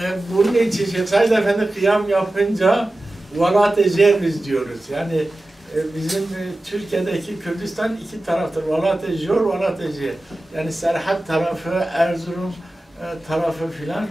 E, bunun için Şeyh Said Efendi kıyam yapınca Valat-ı Cerviz diyoruz. Yani bizim e, Türkiye'deki Kürdistan iki taraftır. Valat-ı Jor, Valat-ı Cer. Yani Serhat tarafı, Erzurum e, tarafı filan e,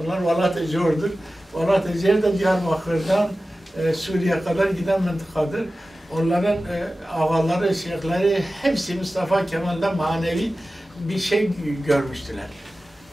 onlar Valat-ı Jor'dur. Valat-ı Cer de Diyarbakır'dan e, Suriye kadar giden mıntıkadır. Onların e, ağaları, şeyhleri hepsi Mustafa Kemal'de manevi bir şey görmüştüler.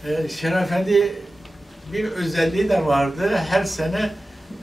E, Şerefendi bir özelliği de vardı. Her sene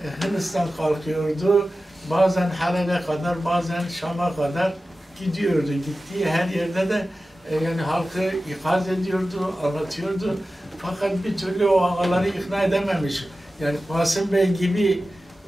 e, Hindistan kalkıyordu. Bazen Halep'e kadar, bazen Şam'a kadar gidiyordu. Gittiği her yerde de e, yani halkı ikaz ediyordu, anlatıyordu. Fakat bir türlü o ağaları ikna edememiş. Yani Kasım Bey gibi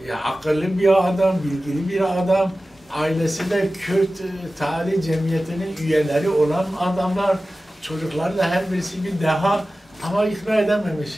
ya, akıllı bir adam, bilgili bir adam, ailesi de Kürt e, Tarih Cemiyeti'nin üyeleri olan adamlar, çocuklar da her birisi bir deha ama ikna edememiş.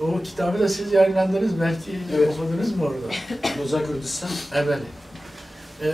O kitabı da siz yayınlandınız belki Evet. okudunuz mu orada? Loza Kürdistan. Evet. Ee,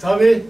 tabii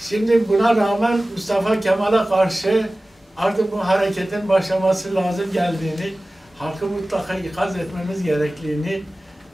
şimdi buna rağmen Mustafa Kemal'e karşı artık bu hareketin başlaması lazım geldiğini, halkı mutlaka ikaz etmemiz gerektiğini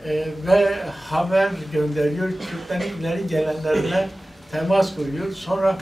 e, ve haber gönderiyor. Kürtlerin ileri gelenlerine temas kuruyor. Sonra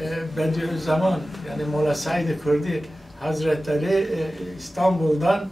e, Bediüzzaman yani Mola Said Kürdi Hazretleri e, İstanbul'dan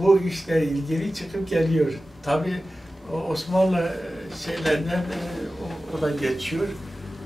bu işle ilgili çıkıp geliyor. Tabii o Osmanlı e, şeylerinden e, o, o da geçiyor.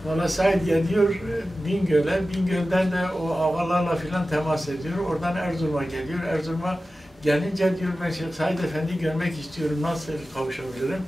Mola Said geliyor e, Bingöl'e. Bingöl'den de o ağalarla filan temas ediyor. Oradan Erzurum'a geliyor. Erzurum'a gelince diyor ben Şeyh Said Efendi görmek istiyorum. Nasıl kavuşabilirim?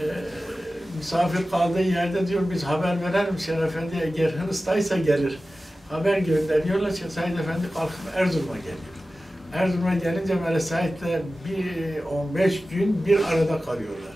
E, misafir kaldığı yerde diyor biz haber verelim Şeyh Efendi eğer hırstaysa gelir. Haber gönderiyorlar. Şeyh Said Efendi kalkıp Erzurum'a geliyor. Erzurum'a gelince Mele Said'le bir 15 gün bir arada kalıyorlar.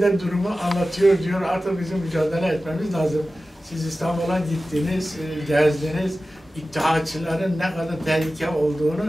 De durumu anlatıyor diyor artık bizim mücadele etmemiz lazım. Siz İstanbul'a gittiniz, e, gezdiniz. İttihatçıların ne kadar tehlike olduğunu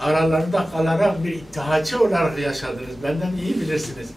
aralarında kalarak bir ittihatçı olarak yaşadınız. Benden iyi bilirsiniz.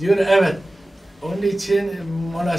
Diyor evet. Onun için Mola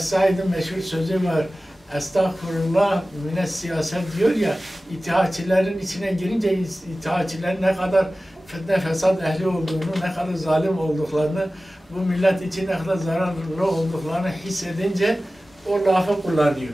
meşhur sözü var. Estağfurullah mine siyaset diyor ya, itaatçilerin içine girince itaatçilerin ne kadar fitne fesat ehli olduğunu, ne kadar zalim olduklarını, bu millet için ne kadar zararlı olduklarını hissedince o lafı kullanıyor.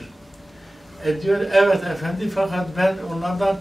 E diyor evet efendi fakat ben onlardan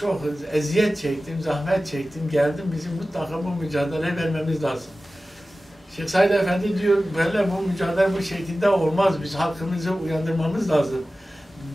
çok eziyet çektim, zahmet çektim, geldim bizim mutlaka bu mücadele vermemiz lazım. Şeyh Said Efendi diyor, böyle bu mücadele bu şekilde olmaz. Biz halkımızı uyandırmamız lazım.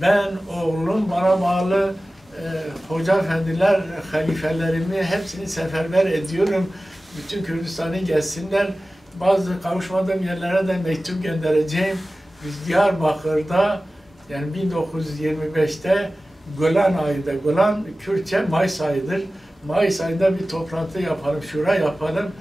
Ben, oğlum, bana bağlı e, hoca efendiler, halifelerimi hepsini seferber ediyorum. Bütün Kürdistan'ı gelsinler. Bazı kavuşmadığım yerlere de mektup göndereceğim. Biz Diyarbakır'da yani 1925'te Golan ayında, Golan Kürtçe Mayıs ayıdır. Mayıs ayında bir toplantı yapalım, şura yapalım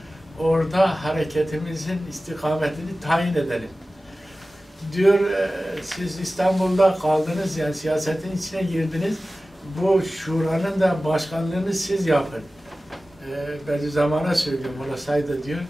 orada hareketimizin istikametini tayin edelim. Diyor, e, siz İstanbul'da kaldınız, yani siyasetin içine girdiniz. Bu şuranın da başkanlığını siz yapın. E, Bediüzzaman'a söylüyorum, Mola Said'e diyor.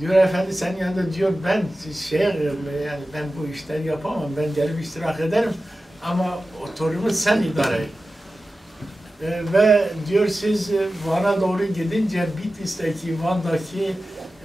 Diyor efendi sen yanında diyor ben şey yani ben bu işleri yapamam ben gelip iştirak ederim ama otorumu sen idare et. E, ve diyor siz e, Van'a doğru gidince Bitlis'teki, Van'daki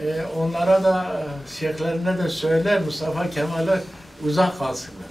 e, onlara da e, şeyhlerine de söyler Mustafa Kemal'e uzak kalsınlar.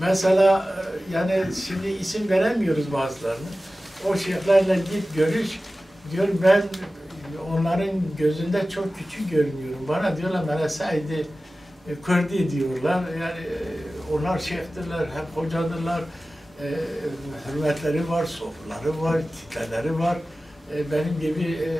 Mesela e, yani şimdi isim veremiyoruz bazılarını. O şeyhlerle git görüş diyor ben onların gözünde çok küçük görünüyorum. Bana diyorlar Said'i e, Kürdi diyorlar. Yani onlar şeyhtirler, hep hocadırlar e, hürmetleri var, sofraları var, kitleleri var. E, benim gibi e,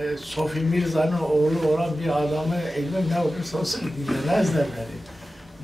e, Sofi Mirza'nın oğlu olan bir adamı elime ne olursa olsun dinlemezler beni.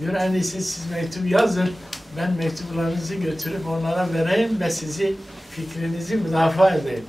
Diyor en iyisi siz mektup yazın, ben mektuplarınızı götürüp onlara vereyim ve sizi fikrinizi müdafaa edeyim.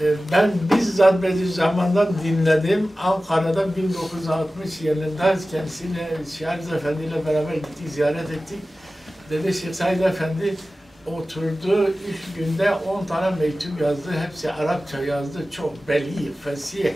e, ben bizzat Bediüzzaman'dan dinledim. Ankara'da 1960 yılında kendisine Şahriz Efendi ile beraber gittik, ziyaret ettik. Dedi Şeyh Said Efendi oturdu, üç günde 10 tane mektup yazdı. Hepsi Arapça yazdı. Çok belli, fesih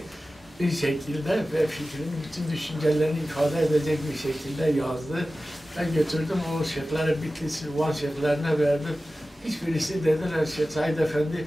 bir şekilde ve fikrinin bütün düşüncelerini ifade edecek bir şekilde yazdı. Ben götürdüm o şeyhlere, Bitlis, Van şeyhlerine verdim. Hiçbirisi dediler Şeyh Said Efendi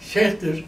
şeyhtir,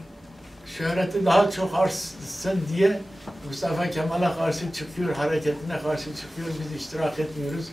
şöhreti daha çok artsın diye Mustafa Kemal'e karşı çıkıyor, hareketine karşı çıkıyor, biz iştirak etmiyoruz.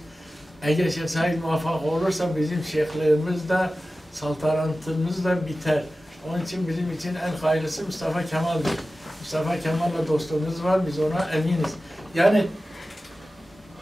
Eğer Şeyh Said muvaffak olursa bizim şeyhliğimiz de, saltanatımız da biter. Onun için bizim için en hayırlısı Mustafa Kemal'dir. Mustafa Kemal'la dostluğumuz var, biz ona eminiz. Yani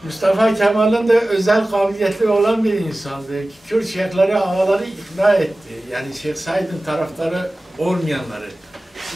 Mustafa Kemal'in de özel kabiliyetli olan bir insandı. Kürt şeyhleri, ağaları ikna etti. Yani Şeyh Said'in taraftarı olmayanları.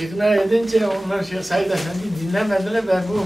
İkna edince onlar Şeyh Said Efendi dinlemediler ve bu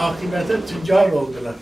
akibete tüccar oldular.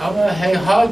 Ama heyhat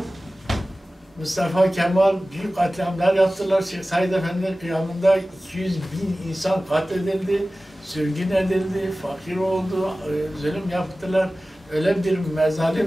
Mustafa Kemal büyük katliamlar yaptılar. Şeyh Said Efendi'nin kıyamında 200 bin insan katledildi, sürgün edildi, fakir oldu, e, zulüm yaptılar. Öyle bir mezalim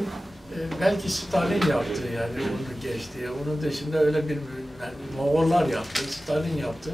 e, belki Stalin yaptı yani onu geçti. Onun dışında öyle bir yani Moğollar yaptı, Stalin yaptı.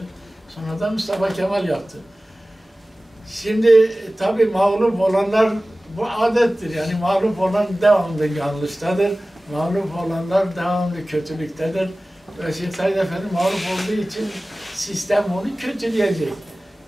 Sonra da Mustafa Kemal yaptı. Şimdi e, tabii mağlup olanlar bu adettir. Yani mağlup olan devamlı yanlıştadır. Mağlup olanlar devamlı kötülüktedir. Şeyh Said Efendi mağlup olduğu için sistem onu kötüleyecek.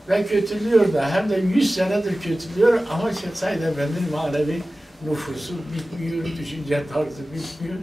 Ve kötülüyor da hem de 100 senedir kötülüyor ama Şeyh Said Efendi'nin manevi nüfusu bitmiyor, düşünce tarzı bitmiyor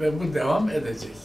ve bu devam edecek.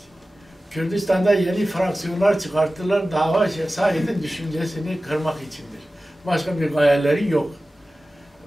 Kürdistan'da yeni fraksiyonlar çıkarttılar. Dava Şeyh Said'in düşüncesini kırmak içindir. Başka bir gayeleri yok.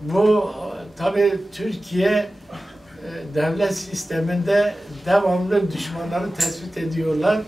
Bu tabi Türkiye e, devlet sisteminde devamlı düşmanları tespit ediyorlar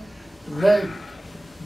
ve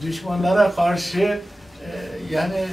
düşmanlara karşı e, yani e,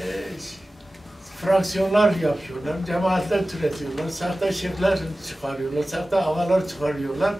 fraksiyonlar yapıyorlar, cemaatler türetiyorlar, sahte şeyhler çıkarıyorlar, sahte havalar çıkarıyorlar.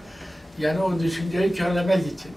Yani o düşünceyi körlemek için.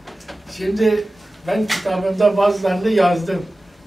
Şimdi ben kitabımda bazılarını yazdım.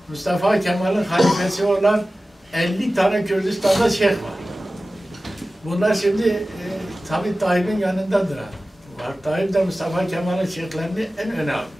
Mustafa Kemal'in halifesi olan 50 tane Kürdistan'da şeyh var. Bunlar şimdi e, tabi Tayyip'in yanındadır. Var. Tayyip de Mustafa Kemal'in şeyhlerini en öne alıyor.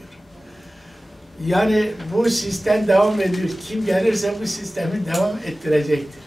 Yani bu sistem devam ediyor. Kim gelirse bu sistemi devam ettirecektir.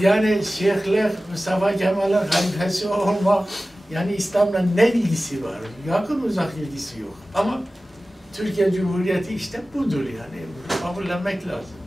Yani şeyhler Mustafa Kemal'in halifesi olmak yani İslam'la ne ilgisi var? Yakın uzak ilgisi yok. Ama Türkiye Cumhuriyeti işte budur yani. Kabullenmek lazım.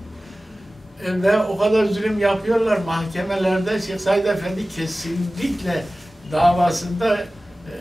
Ve o kadar zulüm yapıyorlar mahkemelerde. Şeyh Said Efendi kesinlikle davasında e,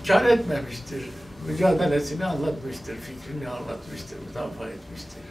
inkar etmemiştir. Mücadelesini anlatmıştır, fikrini anlatmıştır, müdafaa etmiştir.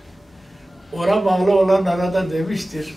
Ona bağlı olanlara da demiştir,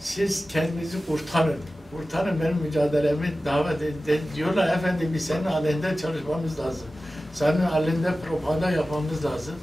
siz kendinizi kurtarın. Kurtarın benim mücadelemi davet edin. Diyorlar efendim biz senin aleyhinde çalışmamız lazım. Senin aleyhinde propaganda yapmamız lazım.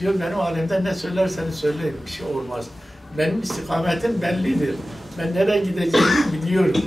Diyor benim alemde ne söylerseniz söyleyin bir şey olmaz. Benim istikametim bellidir. Ben nereye gideceğimi biliyorum.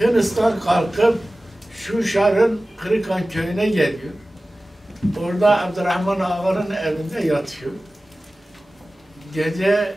Hindistan kalkıp Şuşar'ın Kırıkan köyüne geliyor. Orada Abdurrahman Ağa'nın evinde yatıyor. Gece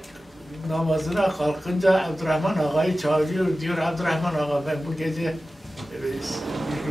namazına kalkınca Abdurrahman Ağa'yı çağırıyor. Diyor Abdurrahman Ağa ben bu gece e,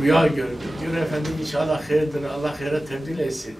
rüya gördüm. Diyor efendim inşallah hayırdır. Allah hayra tebdil etsin.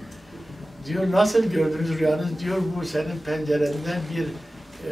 Diyor nasıl gördünüz rüyanız? Diyor bu senin pencerenden bir e,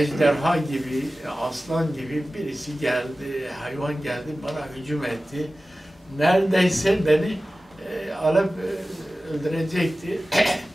ejderha gibi, aslan gibi birisi geldi, hayvan geldi, bana hücum etti. Neredeyse beni e, alıp e, öldürecekti.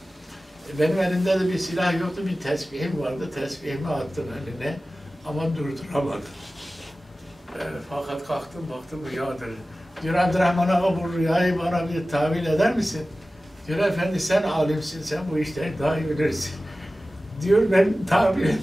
Benim elimde de bir silah yoktu, bir tesbihim vardı. Tesbihimi attım eline ama durduramadım. E, fakat kalktım, baktım rüyadır. Diyor Abdurrahman Ağa bu rüyayı bana bir tavil eder misin? Diyor efendi sen alimsin, sen bu işleri daha iyi bilirsin. Diyor ben tavil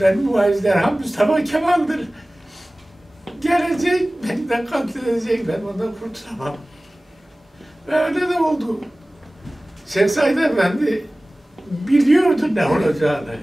ben bu ejderha Mustafa Kemal'dir. Gelecek, beni de katledecek, ben ondan kurtulamam. Ve öyle de oldu. Şeyh Said Efendi biliyordu ne olacağını.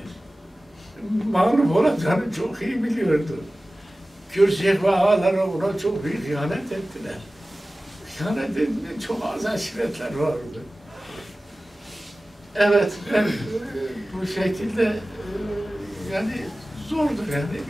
Mağlup olacağını çok iyi biliyordu. Şeyh ve ağaları ona çok büyük ihanet ettiler. İhanet ettiler, çok az aşiretler vardı. Evet, ben bu şekilde e, yani zordur yani.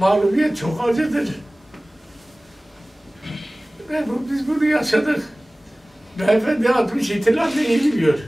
Mağlubiyet çok acıdır. Ve bu, biz bunu yaşadık. Beyefendi 60 ihtilali iyi biliyor.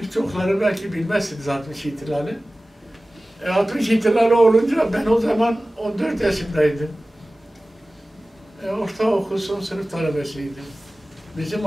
Birçokları belki bilmezsiniz 60 ihtilali. E, 60 ihtilali olunca ben o zaman 14 yaşındaydım. E, ortaokul son sınıf talebesiydim. Bizim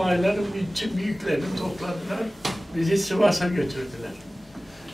bütün büyüklerini topladılar. Bizi Sivas'a götürdüler.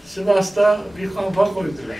Sivas'ta bir kampa koydular.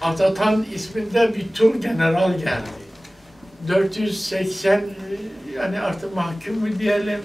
Atatan isminde bir tur general geldi. 480 e, yani artık mahkum mu diyelim,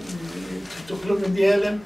tutuklu mu diyelim.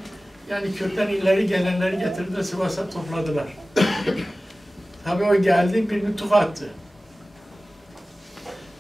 Yani Kürt'ten ileri gelenleri getirdiler Sivas'a topladılar. Tabii o geldi bir nutuk attı.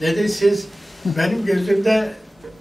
Dedi siz benim gözümde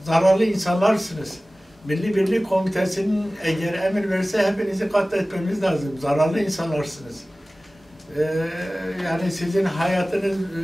zararlı insanlarsınız. Milli Birlik Komitesi'nin eğer emir verirse hepinizi katletmemiz lazım. Zararlı insanlarsınız. Ee, yani sizin hayatınız e,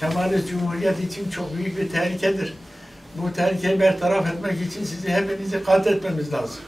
Kemalist Cumhuriyet için çok büyük bir tehlikedir. Bu tehlikeyi bertaraf etmek için sizi hepinizi katletmemiz lazım.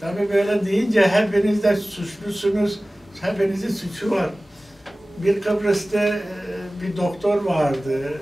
Tabii böyle deyince hepiniz de suçlusunuz, hepinizin suçu var. Bir Kıbrıs'ta e, bir doktor vardı,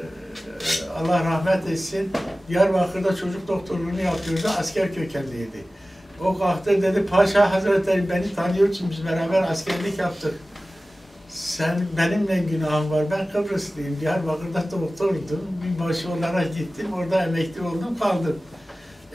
E, Allah rahmet etsin. Diyarbakır'da çocuk doktorluğunu yapıyordu, asker kökenliydi. O kalktı dedi, Paşa Hazretleri beni tanıyorsun, biz beraber askerlik yaptık. Sen benimle günahım var, ben Kıbrıslıyım, Diyarbakır'da doktordum, bir başı olarak gittim, orada emekli oldum, kaldım.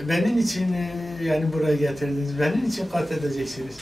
E, Benim için e, yani buraya getirdiniz, benim için kat edeceksiniz.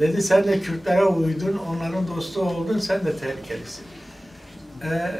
Dedi sen de Kürtlere uydun, onların dostu oldun, sen de tehlikelisin. Ee,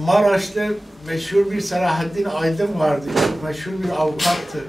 Maraş'ta meşhur bir Selahaddin Aydın vardı, meşhur bir avukattı.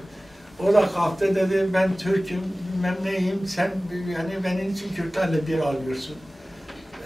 O da kalktı dedi, ben Türk'üm, bilmem neyim, sen yani benim için Kürtlerle bir alıyorsun.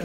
Ee,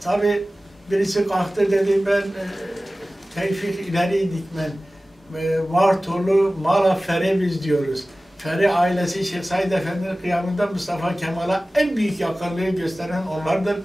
tabii birisi kalktı dedi, ben e, Tevfik ileri dikmen, e, Vartolu Mala Fere biz diyoruz. Feri ailesi Şeyh Said Efendi'nin kıyamında Mustafa Kemal'a en büyük yakınlığı gösteren onlardır.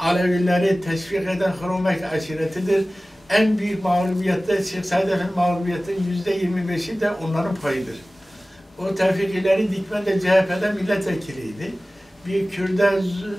Alevileri teşvik eden Hromek aşiretidir. En büyük mağlubiyette Şeyh Said Efendi mağlubiyetin yüzde 25'i de onların payıdır. O tevfikileri Dikmen de CHP'de milletvekiliydi. Bir Kürt'e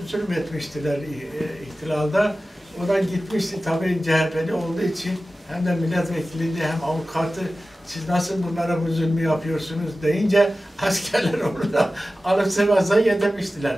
zulmetmiştiler i- ihtilalda. O da gitmişti tabii CHP'li olduğu için hem de milletvekiliydi hem avukatı. Siz nasıl bunlara bu zulmü yapıyorsunuz deyince askerler onu da alıp Sivas'a getirmiştiler.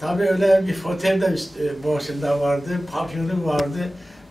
Tabii öyle bir üst, e, başında vardı, papyonu vardı.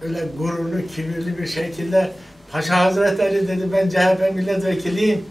Öyle gururlu, kibirli bir şekilde Paşa Hazretleri dedi ben CHP milletvekiliyim,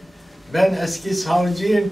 ben eski savcıyım.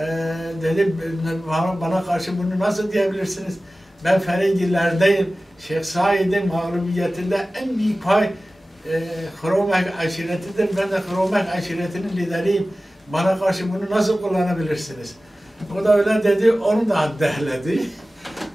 Ee, dedi bana karşı bunu nasıl diyebilirsiniz? Ben Ferengiller'deyim. Şeyh Said'in mağlubiyetinde en büyük pay e, Hromek aşiretidir. Ben de Hromek aşiretinin lideriyim. Bana karşı bunu nasıl kullanabilirsiniz? O da öyle dedi, onu da dehledi.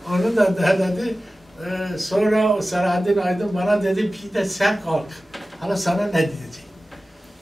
Onu da dehledi. Ee, sonra o Selahaddin Aydın bana dedi, bir de sen kalk. Hala sana ne diyecek?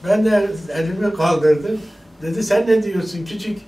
Ben de elimi kaldırdım. Dedi sen ne diyorsun küçük?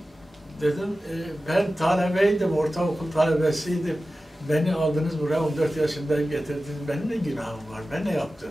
Dedim "E, ben talebeydim, ortaokul talebesiydim. Beni aldınız buraya 14 yaşındayım getirdiniz. Benim ne günahım var? Ben ne yaptım?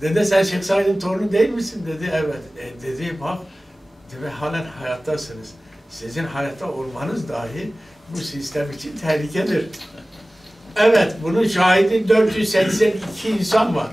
Dede sen Şeyh torunu değil misin? Dedi evet. E, dedi bak halen hayattasınız. Sizin hayatta olmanız dahi bu sistem için tehlikedir. Evet, bunun şahidi 482 insan var.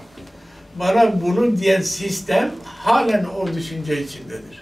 Bana bunu diyen sistem halen o düşünce içindedir.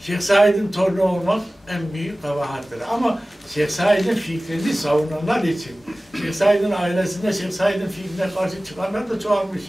Şeyh Said'in torunu olmak en büyük kabahattir. Ama Şeyh Said'in fikrini savunanlar için, Şeyh Said'in ailesinde Şeyh Said'in fikrine karşı çıkanlar da çoğalmış.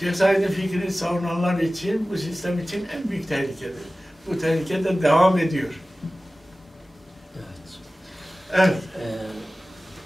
Şeyh Said'in fikrini savunanlar için bu sistem için en büyük tehlikedir. Bu tehlike de devam ediyor. Evet. Evet. Ee,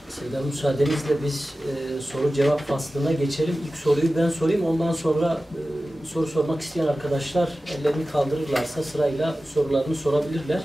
Sevda müsaadenizle biz e, soru cevap faslına geçelim. İlk soruyu ben sorayım. Ondan sonra e, soru sormak isteyen arkadaşlar ellerini kaldırırlarsa sırayla sorularını sorabilirler.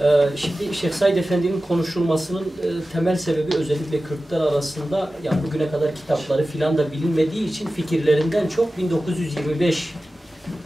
Ee, şimdi Şeyh Said Efendi'nin konuşulmasının e, temel sebebi özellikle Kürtler arasında ya bugüne kadar kitapları filan da bilinmediği için fikirlerinden çok 1925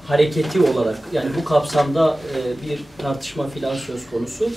hareketi olarak yani bu kapsamda e, bir tartışma filan söz konusu.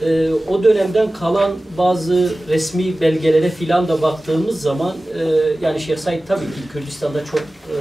E, o dönemden kalan bazı resmi belgelere filan da baktığımız zaman e, yani Şeyh Said tabii ki Kürdistan'da çok e,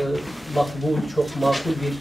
makbul, çok makul bir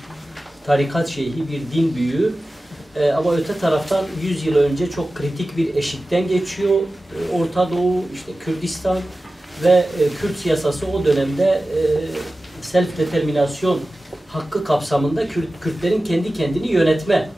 tarikat şeyhi, bir din büyüğü. E, ama öte taraftan 100 yıl önce çok kritik bir eşikten geçiyor e, Orta Doğu, işte Kürdistan ve e, Kürt siyasası o dönemde e, self determinasyon hakkı kapsamında Kürt, Kürtlerin kendi kendini yönetme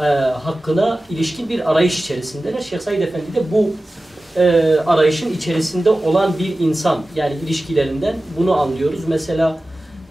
e, hakkına ilişkin bir arayış içerisindeler. Şeyh Said Efendi de bu e, arayışın içerisinde olan bir insan. Yani ilişkilerinden bunu anlıyoruz. Mesela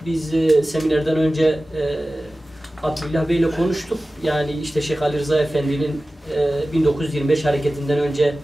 biz e, seminerden önce e, Abdullah Bey ile konuştuk. Yani işte Şeyh Ali Rıza Efendi'nin e, 1925 hareketinden önce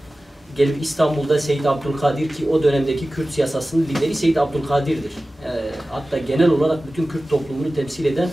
gelip İstanbul'da Seyyid Abdülkadir ki o dönemdeki Kürt siyasasının lideri Seyyid Abdülkadir'dir. E, hatta genel olarak bütün Kürt toplumunu temsil eden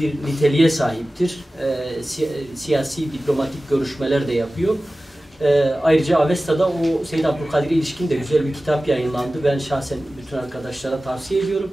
bir niteliğe sahiptir. E, si- siyasi, diplomatik görüşmeler de yapıyor. E, ayrıca Avesta'da o Seyyid Abdülkadir'e ilişkin de güzel bir kitap yayınlandı. Ben şahsen bütün arkadaşlara tavsiye ediyorum.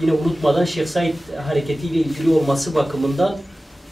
Yine unutmadan Şeyh Said hareketiyle ilgili olması bakımından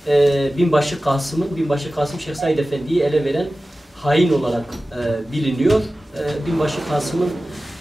e, Binbaşı Kasım'ın, Binbaşı Kasım Şeyh Said Efendi'yi ele veren hain olarak e, biliniyor. E, Binbaşı Kasım'ın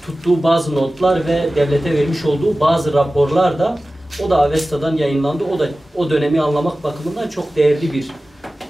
tuttuğu bazı notlar ve devlete vermiş olduğu bazı raporlar da o da Avesta'dan yayınlandı. O da o dönemi anlamak bakımından çok değerli bir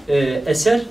e, eser.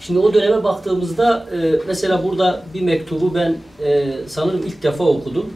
Şimdi o döneme baktığımızda e, mesela burada bir mektubu ben e, sanırım ilk defa okudum.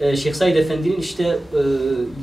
E, Şeyh Said Efendi'nin işte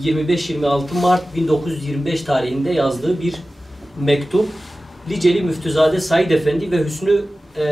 e, 25-26 Mart 1925 tarihinde yazdığı bir mektup. Liceli Müftüzade Said Efendi ve Hüsnü e,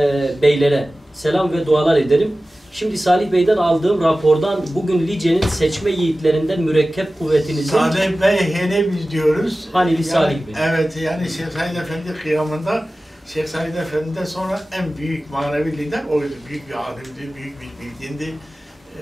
Beylere selam ve dualar ederim. Şimdi Salih Bey'den aldığım rapordan bugün Lice'nin seçme yiğitlerinden mürekkep kuvvetinizin Salih Bey hele biz diyoruz. Hani bir Salih Bey. Evet yani Şeyh Said Efendi kıyamında Şeyh Said Efendi'den sonra en büyük manevi lider oydu. Büyük bir alimdi, büyük bir bilgindi. Ee,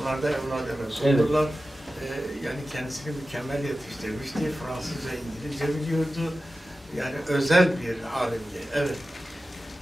onlar da evladı Resulullah. Ee, yani kendisini mükemmel yetiştirmişti. Fransızca, İngilizce biliyordu. Yani özel bir alimdi. Evet.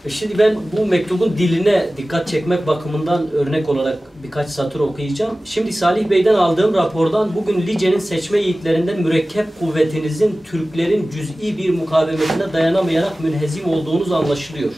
E Şimdi ben bu mektubun diline dikkat çekmek bakımından örnek olarak birkaç satır okuyacağım. Şimdi Salih Bey'den aldığım rapordan bugün Lice'nin seçme yiğitlerinden mürekkep kuvvetinizin Türklerin cüz'i bir mukavemetine dayanamayarak münhezim olduğunuz anlaşılıyor.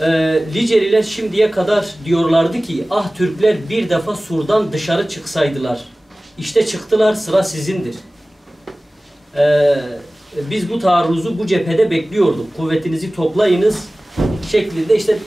Ee, Liceliler şimdiye kadar diyorlardı ki ah Türkler bir defa surdan dışarı çıksaydılar. İşte çıktılar sıra sizindir. Ee, biz bu taarruzu bu cephede bekliyorduk. Kuvvetinizi toplayınız şeklinde işte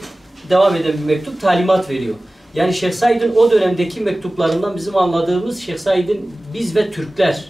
devam eden bir mektup talimat veriyor. Yani Şeyh Said'in o dönemdeki mektuplarından bizim anladığımız Şeyh Said'in biz ve Türkler,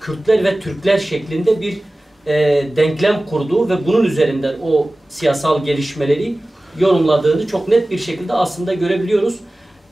Kürtler ve Türkler şeklinde bir e, denklem kurduğu ve bunun üzerinden o siyasal gelişmeleri yorumladığını çok net bir şekilde aslında görebiliyoruz.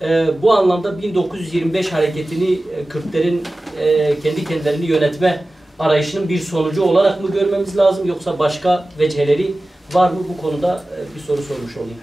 E, bu anlamda 1925 hareketini e, Kürtlerin e, kendi kendilerini yönetme arayışının bir sonucu olarak mı görmemiz lazım yoksa başka veceleri var mı bu konuda e, bir soru sormuş olayım.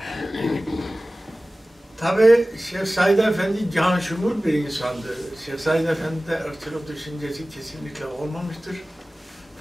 Tabii Şeyh Said Efendi can şumur bir insandı. Şeyh Said Efendi'de ırkçılık düşüncesi kesinlikle olmamıştır.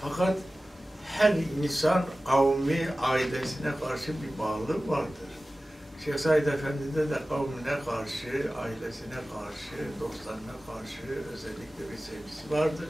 Fakat her insan kavmi, ailesine karşı bir bağlılık vardır. Şeyh Said Efendi'de de kavmine karşı, ailesine karşı, dostlarına karşı özellikle bir sevgisi vardır.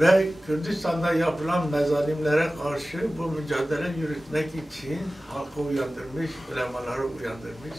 Ve Kürdistan'da yapılan mezalimlere karşı bu mücadele yürütmek için halkı uyandırmış, ulemaları uyandırmış.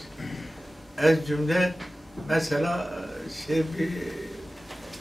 Ez cümle mesela e, şey bir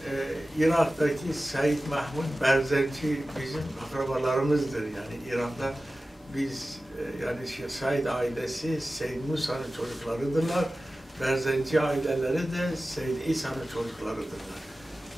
e, Irak'taki Said Mahmud Berzerci bizim akrabalarımızdır. Yani İran'da biz e, yani Şeyh Said ailesi Seyyid Musa'nın çocuklarıdırlar. Berzenci aileleri de Seyyid İsa'nın çocuklarıdırlar.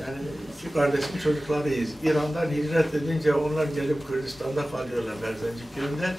Yani iki kardeşin çocuklarıyız. İran'dan hicret edince onlar gelip Kürdistan'da kalıyorlar Berzenci köyünde.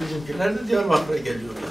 Bizimkiler de Diyarbakır'a geliyorlar.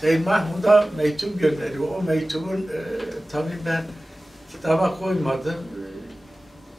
Seyyid Mahmud'a mektup gönderiyor. O mektubun e, tabii ben kitaba koymadım.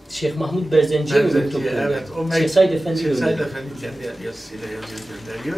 Şeyh Mahmud Berzenci'ye mi mektup gönderdi? evet. O Şeyh Said Efendi Şeyh Said. Efendi kendi yazısıyla yazıyor, gönderiyor.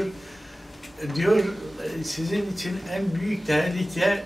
E, Diyor, e, sizin için en büyük tehlike e,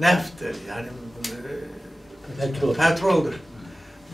nefttir. Yani e, Petrol. petroldür.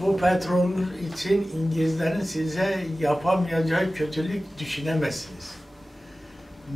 Bu petrol için İngilizlerin size yapamayacağı kötülük düşünemezsiniz.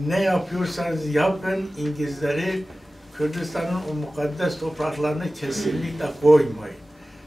Ne yapıyorsanız yapın, İngilizleri Kürdistan'ın o mukaddes topraklarını kesinlikle koymayın.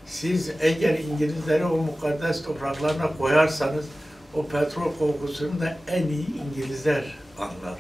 Siz eğer İngilizleri o mukaddes topraklarına koyarsanız o petrol kokusunu da en iyi İngilizler anlar.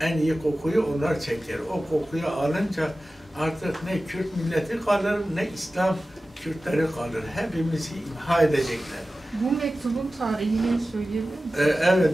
En iyi kokuyu onlar çeker. O kokuyu alınca artık ne Kürt milleti kalır ne İslam Kürtleri kalır. Hepimizi imha edecekler. Bu mektubun tarihini söyleyebilir misiniz? Ee, evet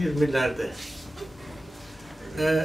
1920'lerde. Ee,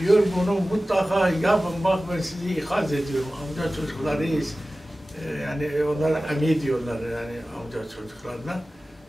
diyor bunu mutlaka yapın bak ben sizi ikaz ediyorum. Amca çocuklarıyız. Ee, yani onlar emi diyorlar yani amca çocuklarına.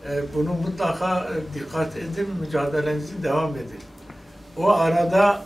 Ee, bunu mutlaka dikkat edin, mücadelenizi devam edin. O arada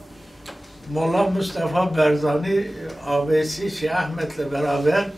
Molla Mustafa Berzani e, abisi Şeyh Ahmet'le beraber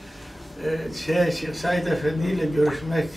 e, şey, Şeyh Said Efendi ile görüşmek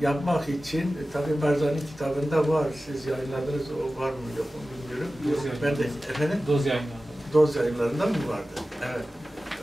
yapmak için e, tabi Berzani kitabında var. Siz yayınladınız o var mı yok mu bilmiyorum. Doz. Ben de efendim Doz yayınlandı. Doz yayınlarında mı vardı? Evet.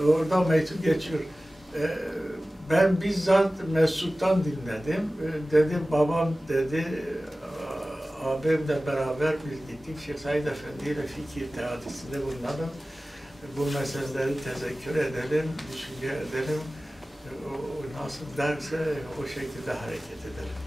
Orada mektup geçiyor. Ee, ben bizzat Mesut'tan dinledim. Ee, dedi babam dedi abimle beraber biz gittik Şeyh Said Efendi ile fikir teatisinde bulunalım. Bu meseleleri tezekkür edelim, düşünce edelim. O, nasıl derse o şekilde hareket edelim.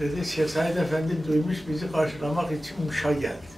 Dedi Şeyh Said Efendi duymuş bizi karşılamak için Muş'a geldi.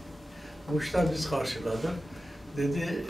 Muş'ta biz karşıladık. Dedi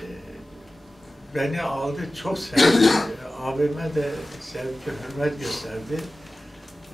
beni aldı çok sevdi. Abime de sevgi, hürmet gösterdi.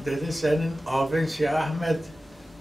Dedi senin abin Şeyh Ahmet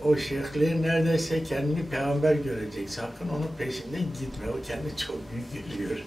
o şeyhliği neredeyse kendini peygamber görecek. Sakın onun peşinden gitme. O kendi çok büyük görüyor.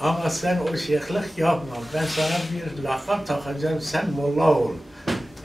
Ama sen o şeyhlik yapma. Ben sana bir lakap takacağım. Sen molla ol.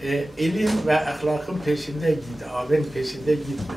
E, ilim ve ahlakın peşinde git. Abin peşinde gitme.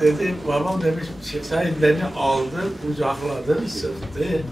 E, dedi babam demiş Şeyh Said beni aldı, kucakladı, sıktı.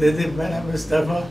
Dedi bana Mustafa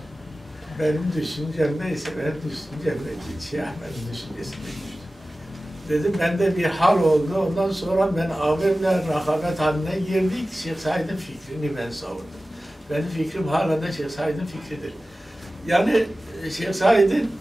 benim düşüncem neyse benim düşüncemle git. Şeyh Ahmet'in düşüncesine düştü. Dedi bende bir hal oldu. Ondan sonra ben abimle rakabet haline girdik. Şeyh Said'in fikrini ben savundum. Benim fikrim hala da Şeyh Said'in fikridir. Yani e, Şeyh Said'in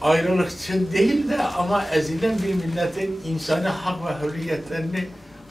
ayrılıkçı değil de ama ezilen bir milletin insani hak ve hürriyetlerini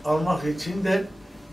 almak için de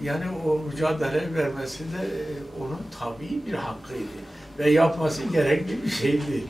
yani o mücadele vermesi de e, onun tabii bir hakkıydı. Ve yapması gerekli bir şeydi.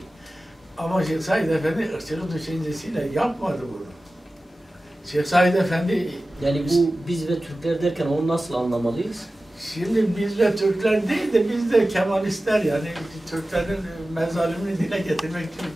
Ama Şeyh Said Efendi ırkçılık düşüncesiyle yapmadı bunu. Şeyh Said Efendi Yani bu biz ve Türkler derken onu nasıl anlamalıyız? Şimdi biz de Türkler değil de biz de Kemalistler yani Türklerin mezalimini dile getirmek için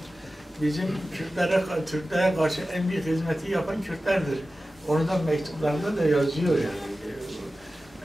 bizim Kürtlere, Türklere karşı en büyük hizmeti yapan Kürtlerdir. Onu da mektuplarında da yazıyor yani.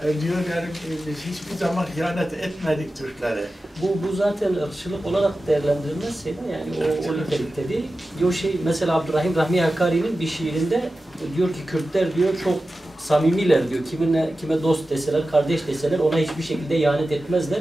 E, diyor yani biz hiçbir zaman ihanet etmedik Türklere. Bu, bu zaten ırkçılık olarak değerlendirilmezse de yani o, o nitelikte değil. Diyor şey mesela Abdurrahim Rahmi Hakkari'nin bir şiirinde diyor ki Kürtler diyor çok samimiler diyor. Kimine, kime dost deseler, kardeş deseler ona hiçbir şekilde ihanet etmezler.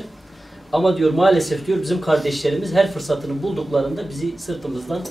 Ama diyor maalesef diyor bizim kardeşlerimiz her fırsatını bulduklarında bizi sırtımızdan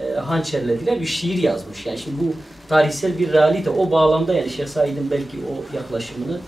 e, hançerlediler. Bir şiir yazmış. Yani şimdi bu tarihsel bir realite. O bağlamda yani Şeyh Said'in belki o yaklaşımını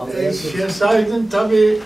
E, Said'in tabi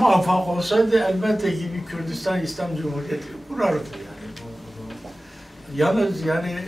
muvaffak olsaydı elbette ki bir Kürdistan İslam Cumhuriyeti kurardı yani. Yalnız yani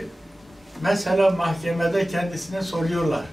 mesela mahkemede kendisine soruyorlar.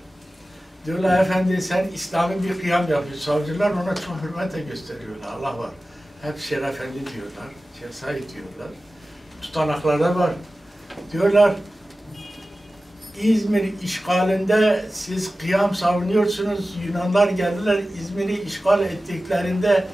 Diyorlar efendi sen İslam'ın bir kıyam yapıyorsun. Savcılar ona çok hürmetle gösteriyorlar. Allah var. Hep Şeyh Efendi diyorlar. Şeyh Said diyorlar. Tutanaklarda var. Diyorlar İzmir işgalinde siz kıyam savunuyorsunuz. Yunanlar geldiler İzmir'i işgal ettiklerinde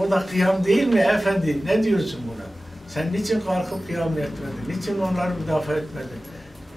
o da kıyam değil mi efendi? Ne diyorsun buna? Sen niçin kalkıp kıyam etmedin? Niçin onları müdafaa etmedin?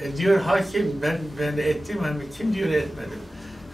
E diyor hakim ben ben ettim ama kim diyor etmedim?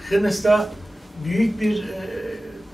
Hınıs'ta büyük bir e,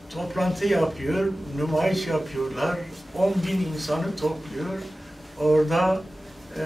toplantı yapıyor, nümayiş yapıyorlar. 10 bin insanı topluyor. Orada e,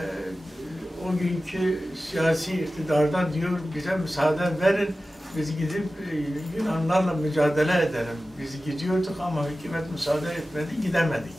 o günkü siyasi iktidardan diyor bize müsaade verin biz gidip e, Yunanlarla mücadele edelim. Biz gidiyorduk ama hükümet müsaade etmedi, gidemedik.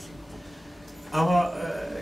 Ama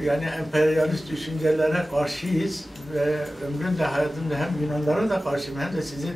e, yani emperyalist düşüncelere karşıyız ve ömrümde hayatımda hem Yunanlara da karşıyım hem de sizin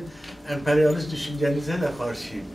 emperyalist düşüncenize de karşıyım.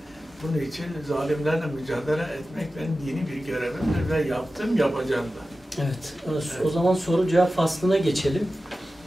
Bunun için zalimlerle mücadele etmek benim dini bir görevimdir ve yaptım, yapacağım da. Evet. e, O zaman soru cevap faslına geçelim.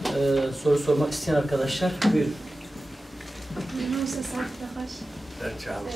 Ee, soru sormak isteyen arkadaşlar buyurun.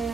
Ee,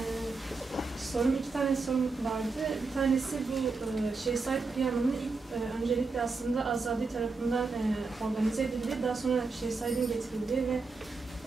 sorum iki tane sorum vardı. Bir tanesi bu e, Şeyh Said kıyamının ilk e, öncelikle aslında Azadi tarafından e, organize edildiği, daha sonra Şeyh Said'in getirildiği ve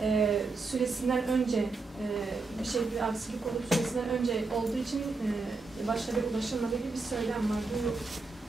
e, süresinden önce e, bir şey bir aksilik olup süresinden önce olduğu için e, başarıya ulaşılmadığı gibi bir söylem var. Bu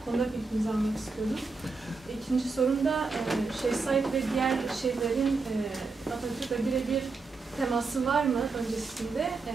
konuda fikrinizi almak istiyordum. İkinci sorum da e, Şeyh Said ve diğer şeylerin e, Atatürk'le birebir teması var mı öncesinde? E,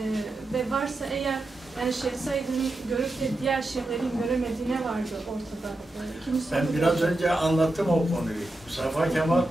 ve varsa eğer yani Şeyh Said'in görüp de diğer şeylerin göremediği ne vardı ortada? E, ikinci Ben biraz önce anlattım o konuyu. Mustafa Kemal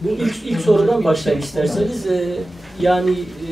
Bu ilk, ilk sorudan başlayayım isterseniz. Ee, yani e,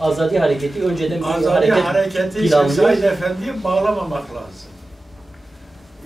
Azadi Hareketi önceden bir Azadi hareket hareketi planlıyor. Şeyh Efendi'yi bağlamamak lazım.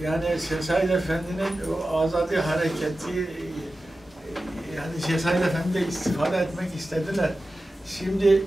Yani Şeyh Efendi'nin o azadi hareketi yani Şeyh Efendi de istifade etmek istediler. Şimdi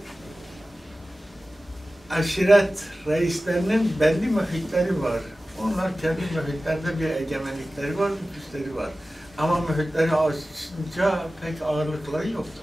aşiret reislerinin belli mühitleri var. Onlar kendi mühitlerinde bir egemenlikleri var, güçleri var. Ama mühitleri açınca pek ağırlıkları yoktu.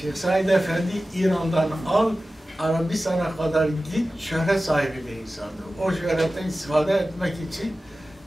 Şeyh Said Efendi İran'dan al, Arabistan'a kadar git, şöhret sahibi bir insandı. O şöhretten istifade etmek için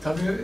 tabii e,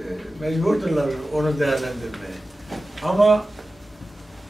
mecburdurlar onu değerlendirmeye. Ama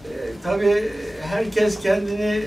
e, tabii herkes kendini e,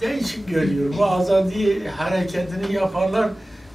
değişik görüyor. Bu azadi hareketini yapanlar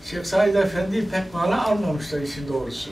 Şeyh Said Efendi pek bana almamışlar işin doğrusu.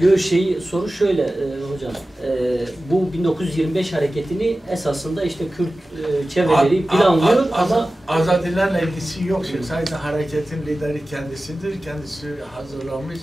Yo, şey, soru şöyle e, hocam. E, bu 1925 hareketini esasında işte Kürt e, çevreleri A- a- planlıyor a- ama Azadilerle ilgisi yok. Şeyh Said hareketin lideri kendisidir. Kendisi hazırlamış.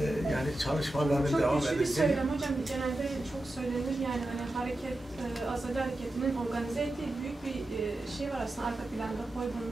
E, yani çalışmalarını Çok devam güçlü bir edecek. söylem hocam. Genelde çok söylenir yani hani hareket, e, Azadi hareketinin organize ettiği büyük bir e, şey var aslında arka planda Hoybun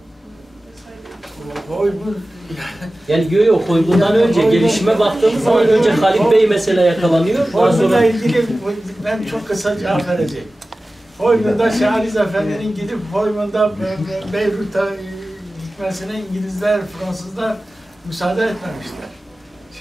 bu yani yo Hoygun'dan Yani önce Hoygun- gelişime baktığımız zaman Hoygun- önce Halil Bey mesela yakalanıyor. Sonra ilgili ben çok kısa cevap vereceğim. Hoygun'da Şahriz Efendi'nin gidip Hoygun'da Be- Beyrut'a gitmesine İngilizler, Fransızlar müsaade etmemişler.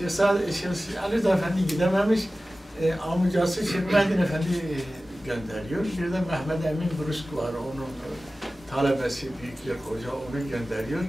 Sa- Şeyh Ali Efendi gidememiş, e, amcası Şeyh Mehdin Efendi e, gönderiyor. Bir de Mehmet Emin Brusk var, onun e, talebesi, büyük bir hoca, onu gönderiyor.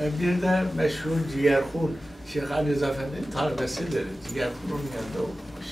E, bir de meşhur Ciğerhul, Şeyh Ali Efendi'nin talebesidir. Ciğerhul onun yanında okumuş.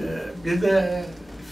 E, bir de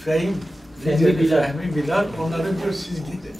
Fehim, Fehmi Bilal. Fehmi Bilal, onları diyor siz gidin.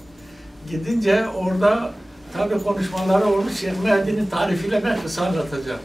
Gidince orada tabi konuşmaları olmuş, Şeyh Mehdi'nin tarifiyle ben kısa anlatacağım.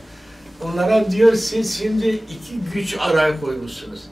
Onlara diyor siz şimdi iki güç araya koymuşsunuz.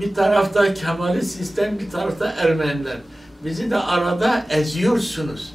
Bir tarafta Kemalist sistem, bir tarafta Ermeniler. Bizi de arada eziyorsunuz.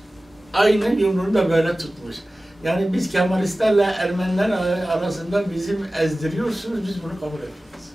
Aynen yumruğunu da böyle tutmuş. Yani biz Kemalistlerle Ermeniler arasında bizim ezdiriyorsunuz, biz bunu kabul etmeyiz.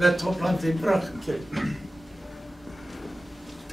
Ve toplantıyı bırakın ki.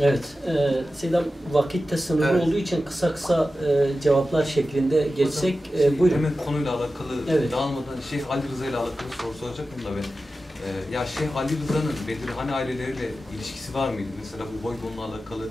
Evet, e, Selam vakitte sınırlı Evet. olduğu için kısa kısa e, cevaplar şeklinde geçsek. E, buyurun. Hemen konuyla alakalı Evet. dağılmadan Şeyh Ali Rıza ile alakalı soru soracaktım da ben. Ee, ya Şeyh Ali Rıza'nın Bedirhane aileleriyle ilişkisi var mıydı? Mesela bu Hoybon'la alakalı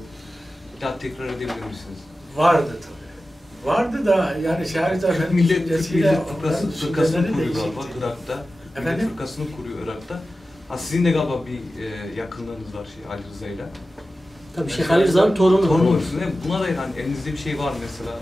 bir daha tekrar edebilir misiniz? Vardı tabii. Vardı da yani Şahit Efendi Millet, Millet Fırkası, fırkasını kuruyor galiba. Irak'ta. Efendim? Millet Fırkasını kuruyor Irak'ta. Ha, sizin de galiba bir e, yakınlığınız var Şeyh Ali Rıza ile. Tabii Şeyh Ali Rıza'nın torunu. Torun musunuz? değil mi? Buna dair hani elinizde bir şey var mı mesela?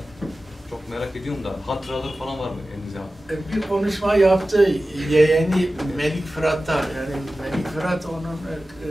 Çok merak ediyorum da hatıraları falan var mı elinizde? E, Bir konuşma yaptı yeğeni Melik Fırat'ta. Yani Melik Fırat onun e, e,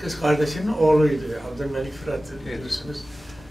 kız kardeşinin oğluydu. Abdülmelik Fırat biliyorsunuz.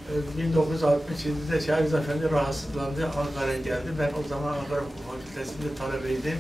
E, 1967'de Şahriz Efendi rahatsızlandı. Ankara'ya geldi. Ben o zaman Ankara Hukuk Fakültesi'nde talebeydim.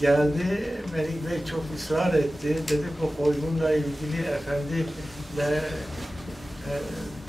Geldi, Melik Bey çok ısrar etti. Dedi bu koyunla ilgili efendi ve e,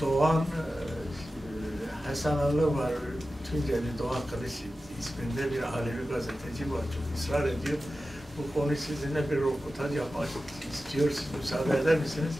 Doğan e, Hasan Ali var. Tunceli Doğan Kılıç isminde bir Alevi gazeteci var. Çok ısrar ediyor. Bu konuyu sizinle bir röportaj yapmak istiyor. Siz müsaade eder misiniz?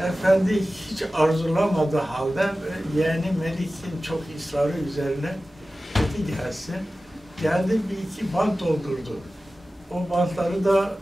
E, Efendi hiç arzulamadığı halde yeğeni Melik'in çok ısrarı üzerine dedi gelsin. Geldi bir iki bant doldurdu. O bantları da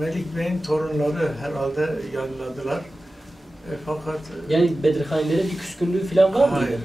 Melik Bey'in torunları herhalde yayınladılar. E, fakat e, Yani Bedirhanelere bir küskünlüğü falan var mıydı? hayır.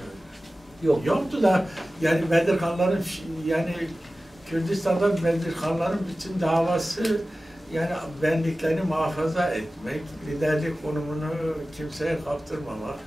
Yok. Yoktu da yani Bedirhanların yani Kürdistan'da Bedirhanların bütün davası yani benliklerini muhafaza etmek, liderlik konumunu kimseye kaptırmamak.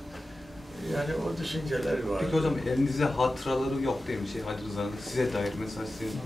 Yani o düşünceler var. Peki hocam elinizde hatıraları yok değil mi şey Ali Rıza'nın size dair mesela sizin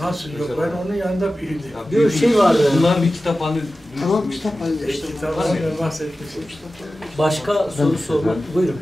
Nasıl yok? Ben onun yanında büyüdüm. Ya Bir şey var. Bunların bir kitap halinde Tamam kitap halinde işte. kitabını bahsetmişim. Başka soru sormak. Buyurun.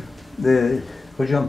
Ee, hocam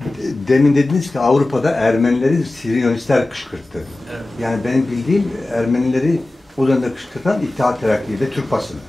de- demin dediniz ki Avrupa'da Ermenileri Siryonistler kışkırttı. Evet. Yani benim bildiğim Ermenileri o dönemde kışkırtan İttihat Terakki ve Türk basını.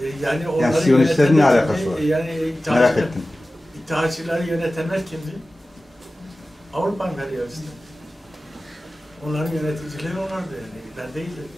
E, Yani onları Siyonistlerin ne alakası var? Yani Merak İttihatçılar- ettim. İttihatçıları yönetenler kimdi? Avrupa emperyalistleri. Onların yöneticileri onlardı yani. Ben değildim.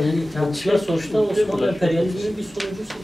Yani İttihatçılar sonuçta Osmanlı emperyalizminin bir sonucusu.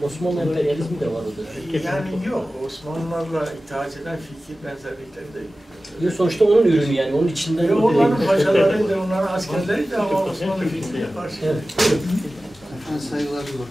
E, Osmanlı emperyalizmi de var o dönem. Yani yok. Osmanlılarla İttihatçılar fikir benzerlikleri de yok. Ya sonuçta onun ürünü yani onun içinden. E, onların paşaları da, onların askerleri de ama Osmanlı fikrine karşı. Evet. Efendim saygılar var.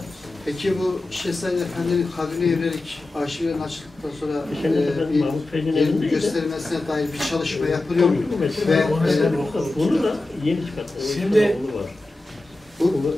Peki bu Şehzade Efendi'nin kabrine yönelik arşivlerin açıldıktan sonra e, ben bir Mahmut e, evindeydi. gösterilmesine dair bir çalışma yapılıyor mu? Ve e. Onu da yeni çıkarttı. Şimdi- bu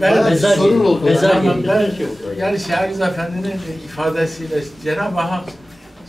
Ben- Mezar sorun yeri, oldu. mezar Yani. Ben, şey yani Şahriz Efendi'nin ifadesiyle Cenab-ı Hak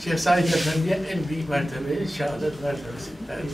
Şeyh Said Efendi'ye en büyük mertebeyi şehadet mertebesi verdi.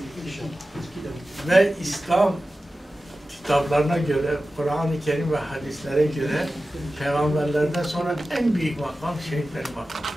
Ve İslam kitaplarına göre, Kur'an-ı Kerim ve hadislere göre peygamberlerden sonra en büyük makam şehitlerin makamıdır.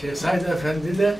Şeyh Said Efendi de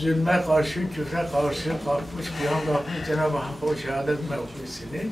zulme karşı, küfre karşı kalkmış, kıyam kalkmış Cenab-ı Hak o şehadet mevkisini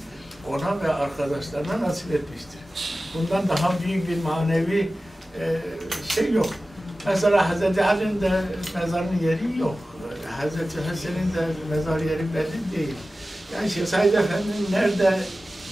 ona ve arkadaşlarına nasip etmiştir. Bundan daha büyük bir manevi e, şey yok. Mesela Hz. Ali'nin de mezarının yeri yok. Hz. Hüseyin'in de mezar yeri belli değil. Yani Şeyh Said Efendi'nin nerede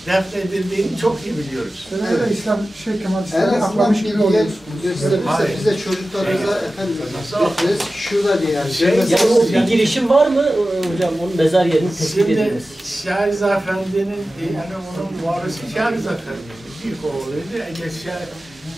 defnedildiğini çok iyi biliyoruz. Evet. İslam şey Kemal İslam'ı bir gibi yer oluyor. gösterirse Hayır. biz de çocuklarımıza efendim gösteririz. Şurada diye yani. Şey- Yani o bir girişim var mı e, hocam onun mezar yerinin tespit Şimdi edilmesi? Şahriz Efendi'nin yani onun varisi Şahriz Efendi'ydi. Büyük oğluydu. Eğer Şah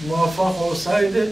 muvaffak olsaydı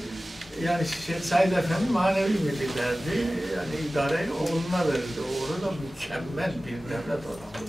yani Şeyh Said Efendi manevi müdür derdi. Yani idareyi oğluna verirdi. Oğlu da mükemmel bir devlet adamı.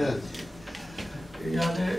Evet. Yani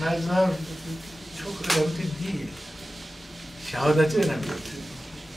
mezar çok önemli değil. Şehadeti önemli.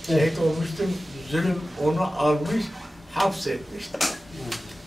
Şehit olmuştur, zulüm onu almış, hapsetmiştir.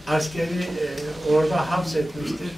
Askeri e, orada hapsetmiştir.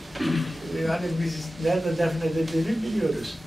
Yani biz nerede defnedildiğini biliyoruz.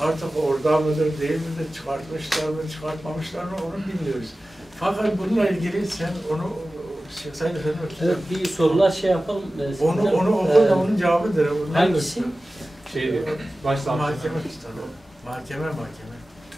Artık orada mıdır, değil midir, çıkartmışlar mı, çıkartmamışlar mı onu bilmiyoruz. Fakat bununla ilgili sen onu Şeyh Said Efendi Evet bir sorular şey yapalım. e, onu onu oku E, da onun cevabıdır. O nerede? Hangisi? Şeydi, başlangıç. Mahkeme kitabı. Mahkeme mahkeme.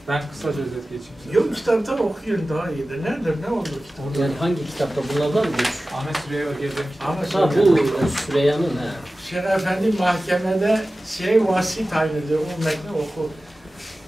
Ben kısaca özet geçeyim. size. Yok kitapta okuyun daha iyidir. Nerede? Ne oldu kitapta? Yani hangi kitapta bunlardan mı? Ahmet Süreyya kitabı. Ahmet Ha bu e, Süreyya'nın he. Şeyh Efendi mahkemede şey vasi tayin ediyor. O metni oku.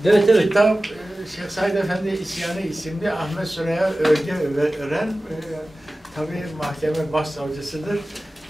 Evet evet. Kitap e, Şeyh Said Efendi İsyanı isimli Ahmet Süreyya Öve- Ören e, tabi mahkeme başsavcısıdır.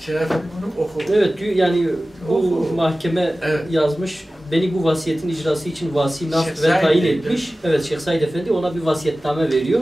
Efendi bunu oku. Evet yani bu Oku. mahkeme Evet. yazmış. Beni bu vasiyetin icrası için vasi Şeyh ve tayin etmiş. Evet Şeyh Said Efendi ona bir vasiyetname veriyor.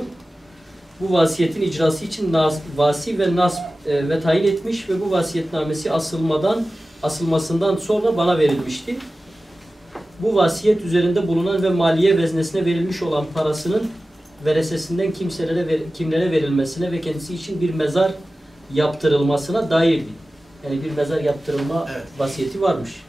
Bu vasiyetin icrası için nas, vasi ve nas e, ve tayin etmiş ve bu vasiyetnamesi asılmadan asılmasından sonra bana verilmişti. Bu vasiyet üzerinde bulunan ve maliye veznesine verilmiş olan parasının veresesinden kimselere ver- kimlere verilmesine ve kendisi için bir mezar yaptırılmasına dairdi. Yani bir mezar yaptırılma Evet. vasiyeti varmış.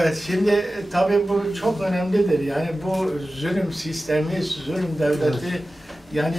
Evet, şimdi e, tabii bu çok önemlidir. Yani bu zulüm sistemi, zulüm devleti, yani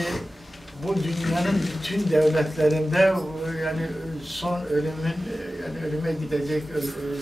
bu dünyanın bütün devletlerinde e, yani son ölümün, e, yani ölüme gidecek,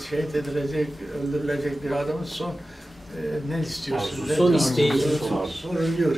şehit edilecek, öldürülecek bir adamın son e, ne istiyorsun? Arzusu. ne Son isteği. sor- Soruluyor.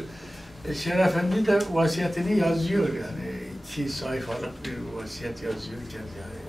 E, Şeref Efendi de vasiyetini yazıyor yani iki sayfalık bir vasiyet yazıyor yani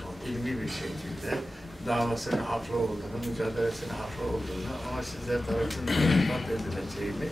çok ilmi bir şekilde davasının haklı olduğunu, mücadelesinin haklı olduğunu ama sizler tarafından katledileceğimi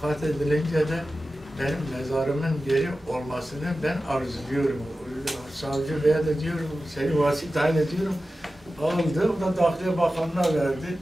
katledilince de benim mezarımın yeri olmasını ben arzuluyorum. Savcı Bey'e de diyorum, seni vasi tayin ediyorum. Aldı, o da Dahiliye Bakanı'na verdi.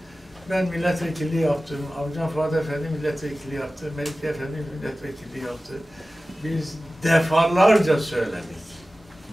Ben milletvekilliği yaptım, amcam Fuat Efendi milletvekili yaptı, Melike Efendi milletvekili yaptı. Biz defalarca söyledik.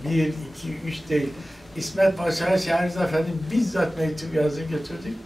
Bir, iki, üç değil. İsmet Paşa'ya Şahriz Efendi bizzat mektup yazdı götürdük.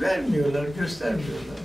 Vermiyorlar, göstermiyorlar.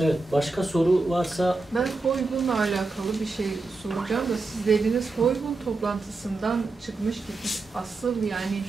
Evet, başka soru varsa Ben Hoybun'la alakalı bir şey soracağım da siz dediniz Hoybun toplantısından çıkmış ki biz asıl yani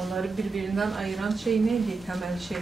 onları birbirinden ayıran şey neydi temel şey?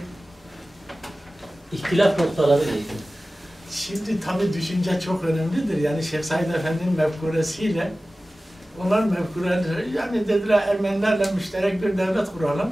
İhtilaf noktaları neydi? Şimdi tabii düşünce çok önemlidir. Yani Şeyh Said Efendi'nin mefkuresiyle onların mefkureleri yani dediler Ermenilerle müşterek bir devlet kuralım.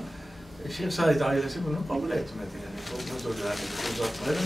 Şeyh Said ailesi bunu kabul etmedi yani. Çok da zor yani. Uzatmayla.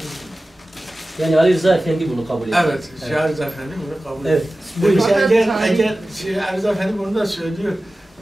Yani Ali Rıza Efendi bunu kabul etti. Evet, Şeyh Arız Efendi bunu kabul Evet. etti. Buyurun. Demiş, Fakat eğer, tarih- eğer şey, Arız Efendi bunu da söylüyor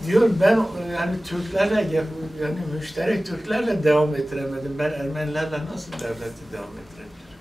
diyor ben e, yani Türklerle yani müşterek Türklerle devam ettiremedim. Ben Ermenilerle nasıl devleti devam ettirebilirim?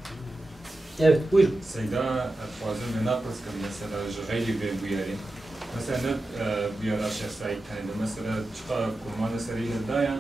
Evet, buyurun. Seyda e, Fazıl ne yapırsın mesela gayri ve bu yerin? Mesela e, bir ara şahsayı. Mesela çıka kurmanda seri hırdaya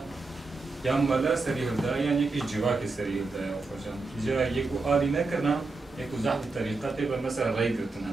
yan mala seri hırdaya yani ki civaki seri hırdaya hocam. Ya yek u ali ne kırna, yek u zahbi tarikatı ve mesela ray kırtına.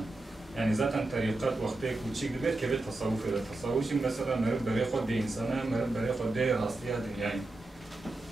يعني ذاتا طريقات وقتی كوتشي كبير که به تصوف ده تصوفی مثلا مرب برای دي ده مرب مرد دي راسيا ده راستیه دنیایی.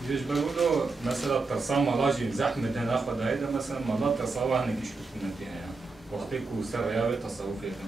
جيش مثلا ترصا ملاجي زحمة أنا أخذ هيدا مثلا ملا ترصا وهنا كيش كنا فيها يعني وقتك وسر ياوي تصوف هيدا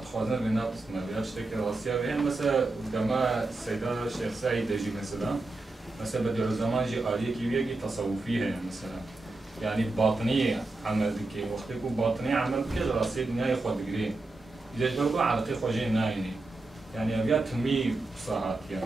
أتخوزن بنا تسمى بيا شتك راسيا بيا مثلا قدما سيدا شيخ سعيد جي مثلا. مثلا بدي زمان جي آلية كيوية كي تصوفيها يعني مثلا. یعنی باطنی عمل دیگه وقتی که باطنی عمل که رسید نه خود گری دیگه دوگو علاقه خوشی نه یعنی یعنی اویا تمی صحات یا.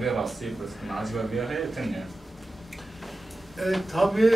به راستی پس نازی و بیا هی تن تابی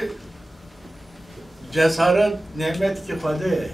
جسارت نعمت که خوده.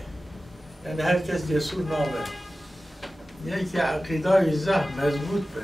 یعنی هر کس جسور نامه یکی عقیده زخم مضبوط به.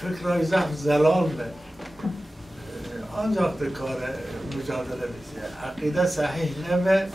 فکر زخم زلال به. ancak da kare e, mücadele bizi. Akide sahih ne ve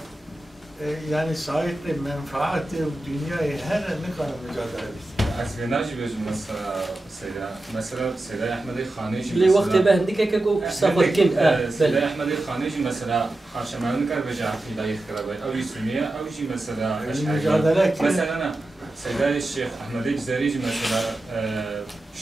e, yani sahipli menfaati dünyayı her ne kadar mücadele bizi. عزيناش بيجو مثلا سيدا مثلا سيدا احمد خانيش بلي وقت به هنديك كاكو سفر كين آه سيدا مثلا خانيش مثلا خارش ما نكر بجا عقيده يخرب أو يسميه أو شي مثلا مثلا أنا سيدا الشيخ احمد الجزريج مثلا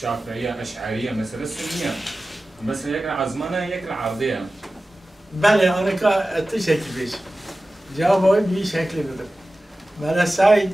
شافعيه اشعريه مثلا سنيه سنیه مثلا یک عزمانه یک عرضیه Beni anıka etti şekilde. Cevabı bir şekli dedim. Mele Said,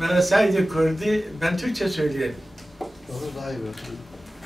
Mele Said'i kurdu, ben Türkçe söyleyeyim. Doğru daha iyi bakın.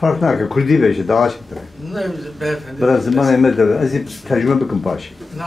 Fark ne ki? Kurdi ve işte daha çıktı. Ne beyefendi? Biraz zaman emel de az tercüme bakın başı. Ne?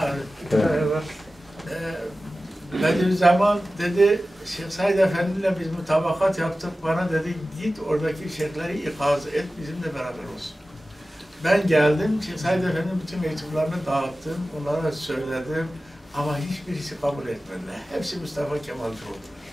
Evet. Evet. Ee, Bediüzzaman dedi, Şeyh Said Efendi'yle biz mutabakat yaptık. Bana dedi, git oradaki şeyhleri ikaz et, bizimle beraber olsun. Ben geldim, Said Efendi'nin bütün mektuplarını dağıttım, onlara söyledim. Ama hiçbirisi kabul etmediler. Hepsi Mustafa Kemalci oldular.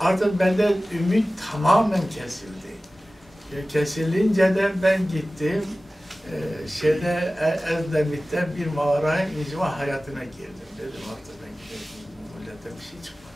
Artık bende ümit tamamen kesildi. Kesilince de ben gittim. Ee, şeyde E- Ezdemit'te bir mağaraya inziva hayatına girdim. Dedim artık ben gidelim millete bir şey çıkmaz.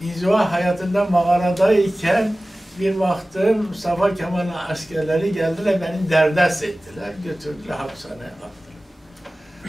İnziva hayatında mağaradayken bir baktım Mustafa Kemal'in askerleri geldiler beni derdest ettiler. Götürdüler hapishaneye attılar.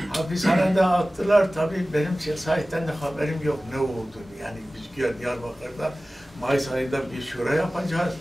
Hapishanede attılar tabii benim Said'den de haberim yok ne olduğunu. Yani biz gö- Diyarbakır'da Mayıs ayında bir şura yapacağız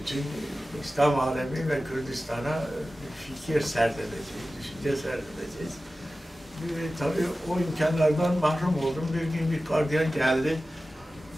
bütün İslam alemi ve Kürdistan'a fikir serdedeceğiz, düşünce serdedeceğiz. E, tabii o imkanlardan mahrum oldum. Bir gün bir gardiyan geldi.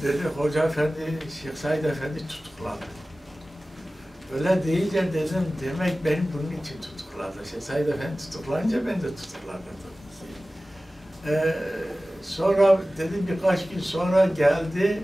Dedi Hoca Efendi, Şeyh Said Efendi tutuklandı. Öyle deyince dedim demek benim bunun için tutukladı. Şeyh Said Efendi tutuklanınca ben de tutuklandım. Ee, sonra dedi birkaç gün sonra geldi.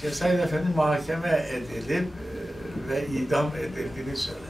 Şeyh Said Efendi mahkeme edilip e, ve idam edildiğini söylediler.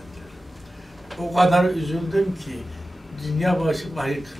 O kadar üzüldüm ki dünya başıma yıkıldı.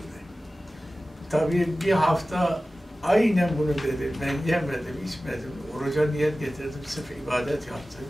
Tabii bir hafta aynen bunu dedi. Ben yemedim, içmedim. Oruca niyet getirdim, sırf ibadet yaptım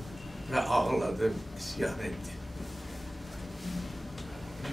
ve ağladım, isyan ettim.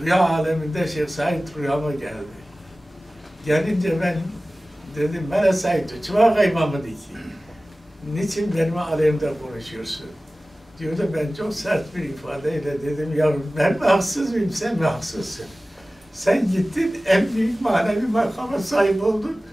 Rüya aleminde Şeyh Said rüyama geldi. Gelince ben dedim, Mele Said, çıvak imamı ki. Niçin benim alemde konuşuyorsun? Diyordu ben çok sert bir ifadeyle dedim ya ben mi haksız mıyım sen mi haksızsın? Sen gittin en büyük manevi makama sahip oldun.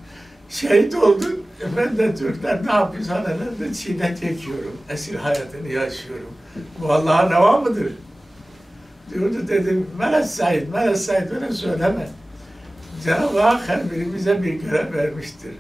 Şehit oldun. Ben de Türkler ne hapishanelerde çiğne çekiyorum. Esir hayatını yaşıyorum. Bu Allah'a reva mıdır? Diyordu dedim Meles Said, Meles Said öyle söyleme. Cenab-ı Hak her birimize bir görev vermiştir.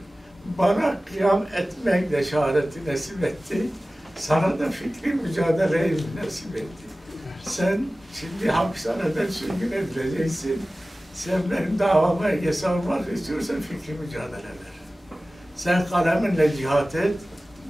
Bana kıyam etmekle şehadeti nasip etti. Sana da fikri mücadeleyi nasip etti. Sen şimdi hapishaneden sürgün edileceksin. Sen benim davama ege savunmak istiyorsan fikri mücadele ver. Sen kaleminle cihat et.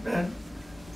Ben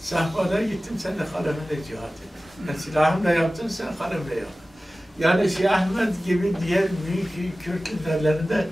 sahvada gittim, sen de kaleminle cihat et. Ben silahımla yaptım, sen kalemle yap. Yani Şeyh Ahmet gibi diğer büyük Kürt liderlerinde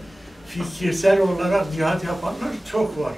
fikirsel olarak cihat yapanlar çok var.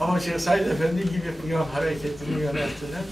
Ama Şeyh Said Efendi gibi kıyam hareketini yöneltilen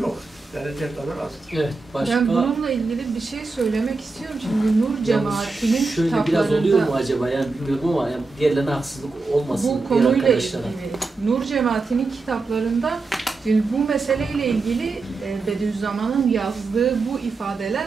yok. Derece kadar azdır. Evet, başka... Ben bununla ilgili bir şey söylemek istiyorum. Şimdi Nur cemaatinin Şöyle biraz oluyor mu kitaplarında acaba yani bilmiyorum ama yani diğerlerine haksızlık olmasın bu konuyla ilgili Nur cemaatinin kitaplarında şimdi bu meseleyle ilgili e, Bediüzzaman'ın yazdığı bu ifadeler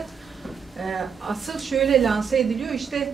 e, asıl şöyle lanse ediliyor işte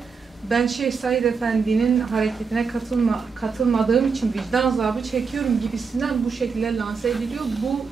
ben Şeyh Said Efendi'nin hareketine katılma, katılmadığım için vicdan azabı çekiyorum gibisinden bu şekilde lanse ediliyor. Bu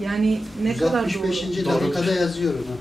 yani ne kadar doğru? 165. dakikada yazıyor onu.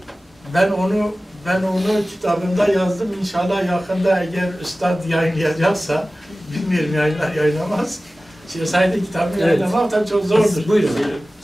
Ben onu ben onu kitabımda yazdım. İnşallah yakında eğer üstad yayınlayacaksa, bilmiyorum yayınlar yayınlamaz. Şeyh Said'in kitabını Evet. yayınlamak da çok zordur. Buyurun.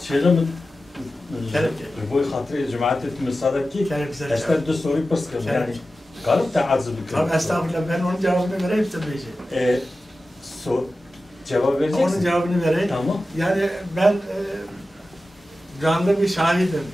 شيء من Kerem. بقول خاطري جماعة المساعدة كيف Kerem güzel. أستاذ دستوري بس كم Kerem. يعني قالوا تعذب Tabii estağfurullah ben onun cevabını vereyim tabii ki. Ee, so, cevap Onun vereceksin. cevabını vereyim. Tamam. Yani ben e, canlı bir şahidim.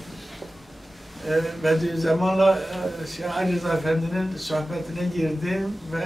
E, Bediüzzaman'la e, Şeyh Ali Efendi'nin sohbetine girdim ve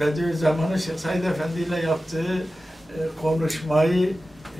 Bediüzzaman'ın Şeyh Said Efendi ile yaptığı e, konuşmayı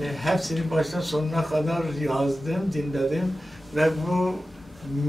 e, hepsini baştan sonuna kadar yazdım, dinledim ve bu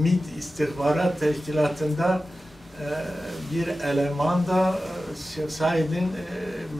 MİT istihbarat teşkilatında e, bir eleman da e, Şeyh Said'in e,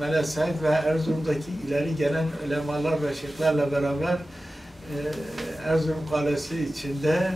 Melek Said ve Erzurum'daki ileri gelen elemanlar ve şeyhlerle beraber Erzurum Kalesi içinde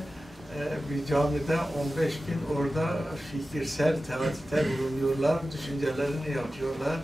e, bir camide 15 gün orada fikirsel tevatite bulunuyorlar, düşüncelerini yapıyorlar.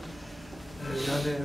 E, Yani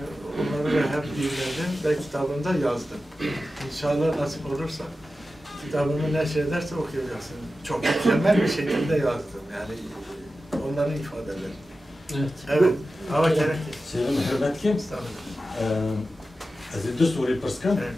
onları hep dinledim ve kitabında yazdım. İnşallah nasip olursa kitabımı neşrederse okuyacaksın. Çok mükemmel bir şekilde yazdım yani onların ifadeleri. Evet. Evet. Ama gerek Selam hürmet kim? Estağfurullah. Aziz de Suriye Pırskan. Evet.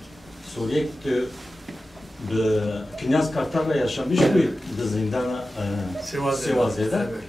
Yaşamış bu de zindana e, Sivas'da. Sivas'da. Evet.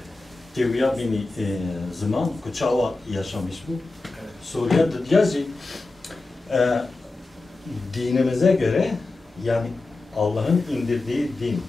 Tevya bini e, zaman Kuçava yaşamış bu. Suriye ki e, dinimize göre yani Allah'ın indirdiği din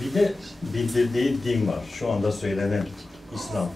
bir de bildirdiği din var. Şu anda söylenen İslam.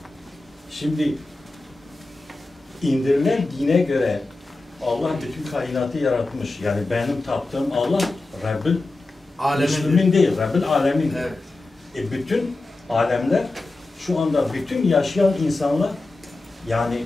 Şimdi indirilen dine göre Allah bütün kainatı yaratmış. Yani benim taptığım Allah Müslümin Alemin. değil, Rabbül Alemin. Evet. E bütün alemler şu anda bütün yaşayan insanlar yani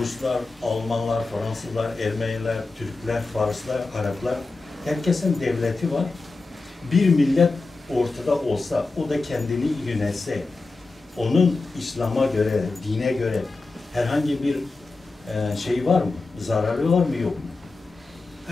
Ruslar, Almanlar, Fransızlar, Ermeniler, Türkler, Farslar, Araplar herkesin devleti var. Bir millet ortada olsa, o da kendini yönetse, onun İslam'a göre, dine göre herhangi bir e, şey var mı? Zararı var mı yok mu?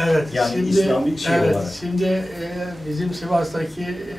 Evet, Yani şimdi, İslami şey evet, olarak. Şimdi e, bizim Sivas'taki e,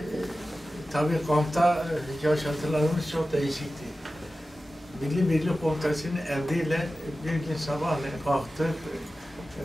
tabii kampta e, yaşantılarımız çok değişikti. Milli Birlik Komutası'nın emriyle bir gün sabahleyin kalktık. E,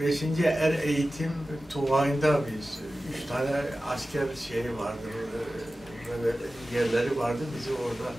Beşinci Er Eğitim Tugayı'nda biz, üç tane asker şeyi vardı, e, böyle yerleri vardı, bizi orada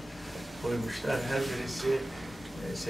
koymuşlar. Her birisi e, 80-90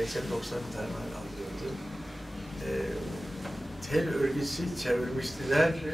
tane alıyordu. E, tel örgüsü çevirmiştiler. Ee,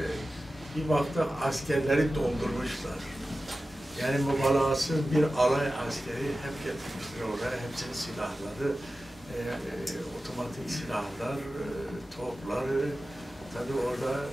Bir baktık askerleri doldurmuşlar. Yani mübalağasız bir alay askeri hep getirmişler oraya. Hepsinin silahları, e, e, otomatik silahlar, e, topları. Tabii orada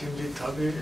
şimdi tabii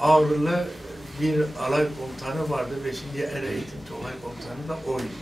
Ağrılı bir alay komutanı vardı. Beşinci Er Eğitim Tugay Komutanı da oydu.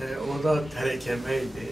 E, o da terekemeydi.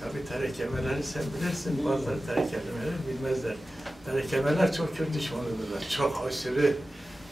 Tabii terekemeleri sen bilirsin, bazıları terekemeleri bilmezler. Terekemeler çok Kürt düşmanıdırlar, çok aşırı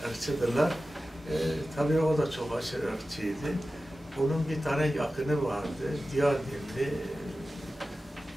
ırkçıdırlar. Ee, tabii o da çok aşırı ırkçıydı. Onun bir tane yakını vardı, Diyarbakırlı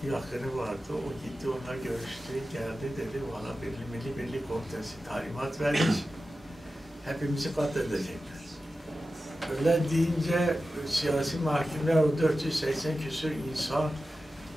yakını vardı. O gitti onunla görüştü, geldi dedi, valla Birli Milli Birlik Komitesi talimat vermiş. Hepimizi katledecekler. Öyle deyince siyasi mahkemeler o 480 küsur insan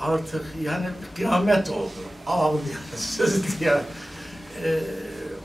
artık yani kıyamet oldu. Ağlıyorsunuz diye. Ee,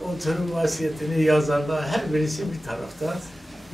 oturum vasiyetini yazarlar. Her birisi bir tarafta.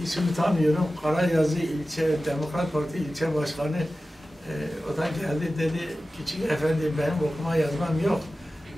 İsmini tanıyorum. Karayazı ilçe, Demokrat Parti ilçe başkanı e, o da geldi dedi küçük efendi benim okuma yazmam yok.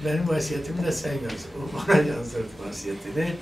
Benim vasiyetimi de sen yaz. O bana yazdırdı vasiyetini.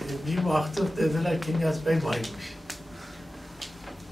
E, bir baktık dediler ki Niyazi Bey bayılmış.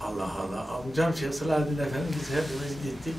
Allah Allah. Amcam Şeyh Selahattin Efendi biz hepimiz gittik.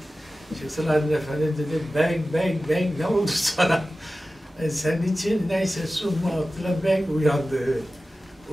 Şeyh Selahattin Efendi dedi bey bey bey ne oldu sana? E, senin için neyse su mu attılar bey uyandı.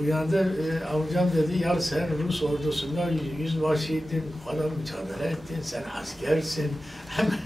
Uyandı e, amcam dedi ya sen Rus ordusunda yüzbaşıydın falan mücadele ettin sen askersin hemen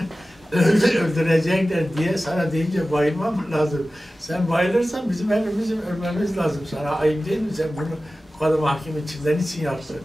öldü öldürecekler diye sana deyince bayılmam mı lazım? Sen bayılırsan bizim hepimizin ölmemiz lazım sana. Ayıp değil mi sen bunu bu kadar mahkum içinden için yaptın?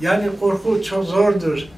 Yani korku çok zordur.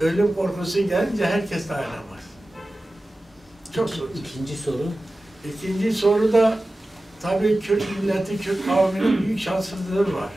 Ölüm korkusu gelince herkes dayanamaz. Çok zor. İkinci soru. İkinci soruda tabii Kürt milleti, Kürt kavminin büyük şanssızlığı var.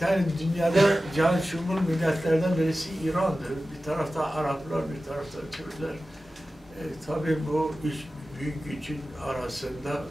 Yani dünyada can şumul milletlerden birisi İran'dır. Bir tarafta Araplar, bir tarafta Türkler. E, tabii bu üç büyük gücün arasında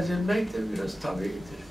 ezilmek de biraz tabiidir.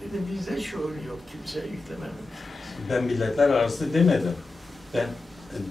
Bir de bizde şuur yok, kimseye yüklememek. Ben milletler arası demedim. Ben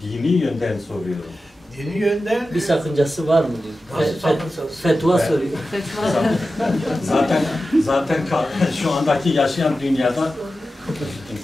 dini yönden soruyorum. Dini yönden Bir sakıncası var mı diyor. Nasıl Fe- fe- sakıncası? fetva Ben- soruyor. Zaten zaten şu andaki yaşayan dünyada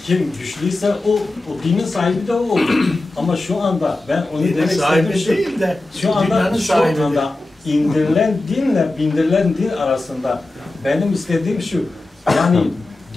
kim güçlüyse o, o dinin sahibi de o olur. Ama şu anda ben onu dinin demek sahibi istediğim şu. değil de Şu anda şu anda indirilen dinle bindirilen din arasında benim istediğim şu. Yani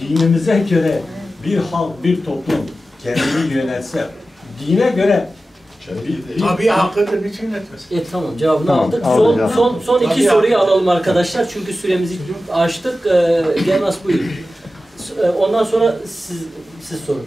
dinimize göre bir halk, bir toplum kendini yönetse, dine göre Tabii hakkıdır, niçin yönetmesin? E tamam cevabını Tamam, aldık. aldık Son, cevabı. son, son iki Tabii soruyu aldık. alalım arkadaşlar çünkü süremizi açtık. Ee, Gelmez buyurun. S- e, Ondan sonra siz, siz sorun.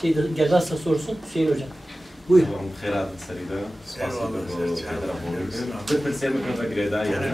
Şey, Gelmezse sorsun Hüseyin Hocam. Buyurun. خيرات سريدة Eyvallah, Serçe. بالبرسيم كنت قريدا يعني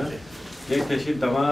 یک تشید دما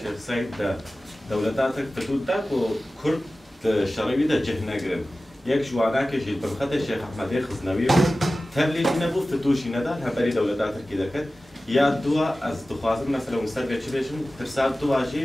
شیخ سعید دا دولتاتك فتود داك و كرد شرعي یک جوانه کشید بمخط شیخ احمدی خزنوی بود. تن لیجی نبود فتوشی ندن هبری دولت آتر کی دکت. یا دو از دخوازم مثلا مستر به چی بیشم ترسال دو آجی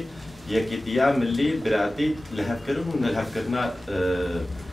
یکی دیا ملی براتی لحف کرن و نلحف کرنا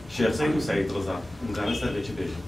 شیخ سید و سعید رضا. امکانه سر به چی بیشم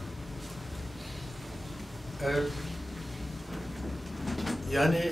يعني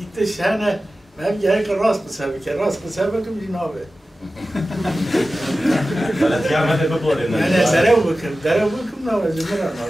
يتشانا ما بيجي هيك الراس مسابقة الراس مسابقة بجنابه sevkim cinabe. بلد يا ما بقول Yani sere bakım, dere bakım ne var cimri anlar.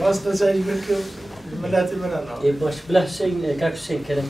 Rast mı sevke milleti bir anlar. E, baş, Bilal Hüseyin, e, Kak Hüseyin Kerem.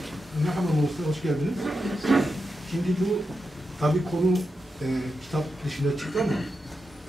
Merhaba Mustafa, hoş geldiniz. Şimdi bu tabii konu e, kitap dışında çıktı ama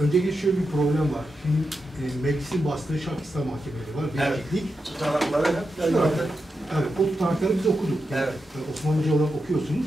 öncelikle şöyle bir problem var. Şimdi e, meclisin bastığı Şark İslam mahkemeleri var. Bir Evet. ciltlik. Tutanakları hep Evet. yazardı. Evet, o tutanakları biz okuduk. Evet. E, Osmanlıca olarak okuyorsunuz.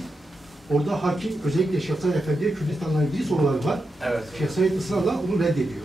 Orada hakim özellikle Şeyh Said Efendi'ye Kürdistan'la ilgili soruları var. Evet. Şeyh Said ısrarla bunu reddediyor.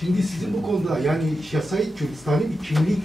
Şimdi sizin bu konuda yani Şeyh Said Kürdistan'ın bir kimlik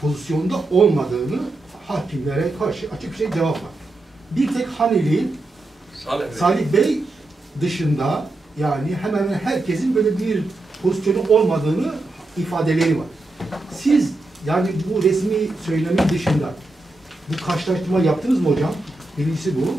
pozisyonda olmadığını hakimlere karşı açık bir şey cevap var. Bir tek Haneli Salih Bey. Salih Bey dışında yani hemen hemen herkesin böyle bir pozisyonu olmadığını ifadeleri var. Siz yani bu resmi söylemin dışında bu karşılaştırma yaptınız mı hocam? Birincisi bu.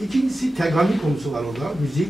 İkincisi tegami konusu var orada. Müzik,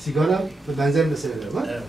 sigara ve benzer meseleler var. Evet.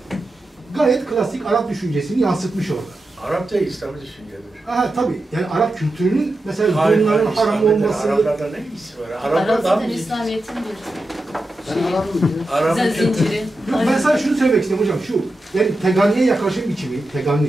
Gayet klasik Arap düşüncesini yansıtmış orada. Arapça İslam'ı düşüncedir. Aha tabii yani Arap kültürünün mesela bunların haram olması Araplarda ne ilgisi var? Arap Araplar daha mı? İslamiyet'in bir Ben Arap'ım kültürü. zinciri. Yok, ben sana şunu söylemek istiyorum hocam şu. Yani teganniye yaklaşım biçimi, teganni.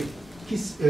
Ki e,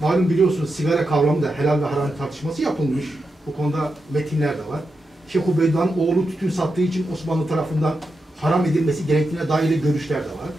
malum biliyorsunuz sigara kavramı da helal ve haram tartışması yapılmış. Bu konuda metinler de var. Şeyh Ubeyda'nın oğlu tütün sattığı için Osmanlı tarafından haram edilmesi gerektiğine dair de görüşler de var.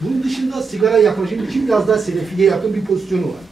Bunun dışında sigara yaklaşım biçimi biraz daha selefiye yakın bir pozisyonu var.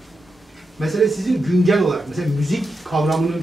Mesela sizin güncel olarak, mesela müzik kavramının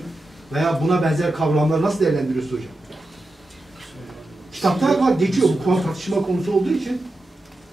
veya buna benzer kavramları nasıl değerlendiriyorsunuz hocam? Kitaplar var, geçiyor bu konu tartışma konusu olduğu için.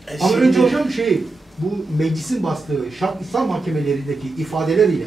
E Ama önce hocam şey, bu meclisin bastığı şart İslam mahkemelerindeki ifadeler ile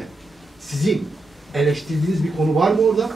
sizin eleştirdiğiniz bir konu var mı orada?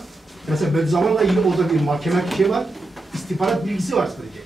Mesela Bediüzzaman'la ilgili orada bir mahkeme şey var. istihbarat bilgisi var sadece.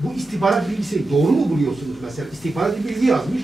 Bu istihbarat bilgisi doğru mu buluyorsunuz mesela? İstihbarat bir bilgi yazmış.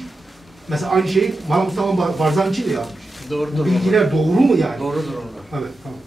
Mesela aynı şeyi Mala Mustafa Bar- Barzan için de yazmış. Doğrudur. Bu bilgiler doğru mu yani? Doğrudur onlar. Evet, tamam.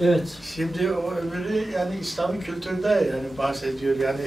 Evet. Şimdi o öbürü yani İslami kültürde yani bahsediyor yani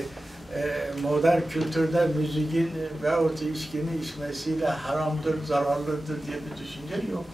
e, modern kültürde müziğin veyahut içkinin içmesiyle haramdır, zararlıdır diye bir düşünce yok.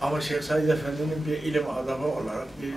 Ama Şeyh Said Efendi'nin bir ilim adamı olarak, bir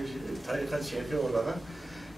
tarikat şeyhi olarak,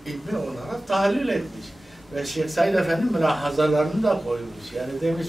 ilmi olarak tahlil etmiş. Ve Şeyh Said Efendi mülahazalarını da koymuş. Yani demiş,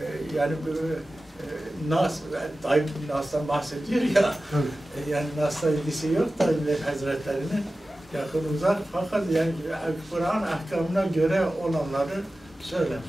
e, yani e, Nas, Tayyip Nas'tan bahsediyor ya, e, yani Nas'ta ilgisi yok da Hazretleri'nin yakın uzak fakat yani Kur'an ahkamına göre olanları söylemiş.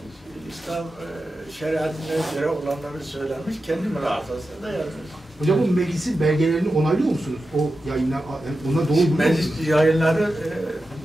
İslam e, şeriatine göre olanları söylemiş, kendi mülahazasında yazmış. Hocam bu meclisin belgelerini onaylıyor musunuz? O yayınlar, yani onlar doğru buluyor Meclis yayınları e,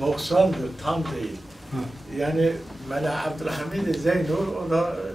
noksandır, tam değil. Ha. Yani Melih Abdülhamid Zeynur, o da e,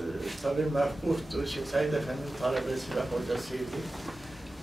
tabii mehbuftu, Şeyh Said Efendi'nin talebesi ve hocasıydı.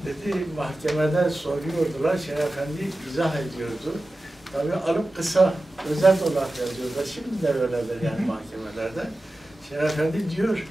Dedi, mahkemede soruyordular, Şeyh Efendi izah ediyordu. Tabii alıp kısa, özet olarak yazıyorlar. Şimdi de öyledir yani mahkemelerde. Şeyh Efendi diyor,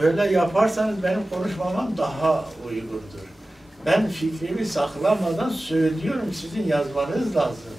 böyle yaparsanız benim konuşmamam daha uygundur. Ben fikrimi saklamadan söylüyorum, sizin yazmanız lazım.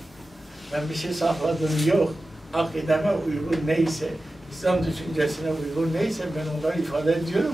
Ben bir şey sakladım yok. Akideme uygun neyse, İslam düşüncesine uygun neyse ben onları ifade ediyorum.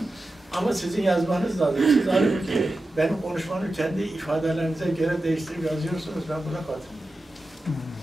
Ama sizin yazmanız lazım. Siz halbuki benim konuşmamı kendi ifadelerinize göre değiştirip yazıyorsunuz. Ben buna katılmıyorum.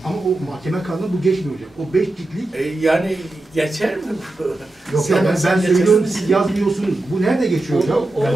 Ama o mahkeme kanunu bu geçmiyor hocam. O beş ciltlik E, yani geçer mi bu? Yok Sen- ya ben, sen ben söylüyorum siz yazmıyorsunuz. Bu nerede geçiyor hocam? Onu, onu,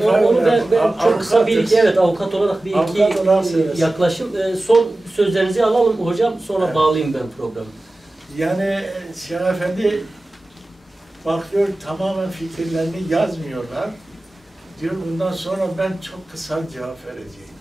Yani onu, onu, onu ben, ben çok kısa bir iki, evet avukat olarak bir iki Avukat e, yaklaşım. E, son sözlerinizi alalım hocam, sonra Evet. bağlayayım ben programı. Yani e, Şeyh Efendi bakıyor tamamen fikirlerini yazmıyorlar. Diyor bundan sonra ben çok kısa cevap vereceğim.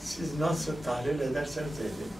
Siz nasıl tahlil ederseniz edin.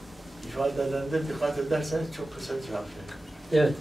İfadelerinde dikkat ederseniz çok kısa cevap verin. Evet.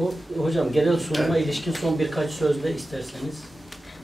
O, hocam genel sunuma Evet. ilişkin son birkaç sözle isterseniz.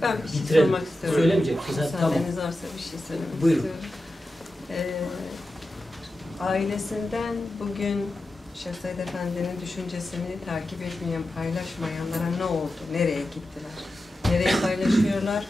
Ben bir şey Bitirelim. sormak istiyorum. Söylemeyecek misiniz? Tamam. Varsa bir şey söylemek Buyurun. istiyorum. Ee, ailesinden bugün Şeyh Said Efendi'nin düşüncesini takip etmeyen, paylaşmayanlara ne oldu? Nereye gittiler? Nereye paylaşıyorlar?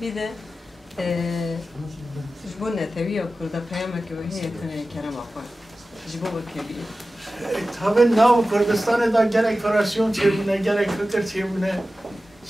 Bir de eee bu ne tevi okurda peyamek ve heyetine kerem akvar. Jibo bakıyor E, tabii Nav Kürdistan'da gerek operasyon çevrine, gerek fikir çevrine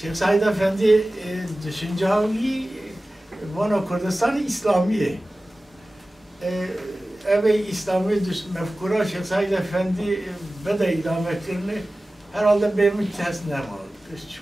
Şeyh Said Efendi e, düşüncevi Vana Kürdistan'ı İslamiye. E, ev İslami düş- mefkura Şeyh Said Efendi e, bede idame kirni herhalde benim ters ne var? Kışçı.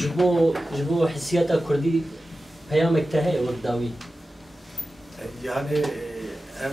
ji bo ji bo hissiyata Kurdî peyamek te heye wek dawî. Yani em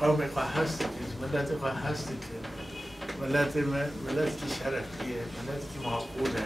kavmi hastık, milleti hastık. Milleti millet ki şerefliye, millet ki makbule.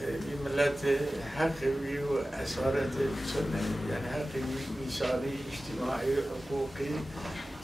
Bir milleti hakkı ve esareti sünnet. Yani hakkı misali, içtimai, hukuki.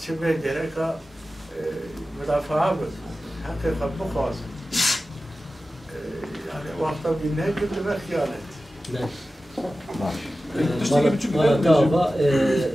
Çibe gereka müdafaa bı. Hakkı kabbu khazı. Yani dava e,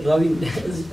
Ravin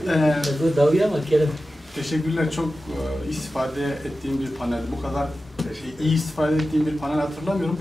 Ee, bu davi ama Kerem. Teşekkürler. Çok e, istifade ettiğim bir panel. Bu kadar e, iyi istifade ettiğim bir panel hatırlamıyorum.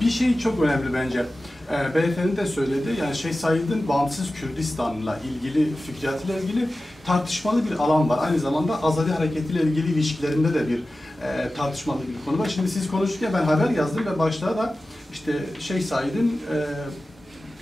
Bir şey çok önemli bence. E, beyefendi de söyledi. Yani Şeyh Said'in bağımsız Kürdistan'la ilgili, fikriyatıyla ilgili tartışmalı bir alan var. Aynı zamanda Azadi hareketiyle ilgili ilişkilerinde de bir e, tartışmalı bir konu var. Şimdi siz konuşurken ben haber yazdım ve başta da işte Şeyh Said'in e,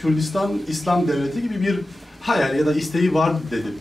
Kürdistan İslam Devleti gibi bir hayal ya da isteği var dedim.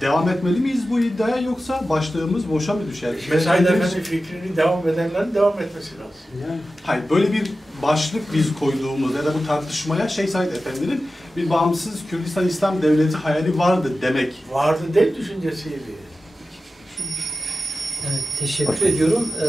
Devam etmeli miyiz bu iddiaya yoksa başlığımız boşa mı düşer? Şeyh Said Efendi fikrini devam edenlerin devam etmesi lazım. Hayır, böyle bir başlık biz koyduğumuz ya da bu tartışmaya Şeyh Said Efendi'nin bir bağımsız Kürdistan İslam Devleti hayali vardı demek. Vardı değil düşüncesiydi. Evet, teşekkür ediyorum. Ee,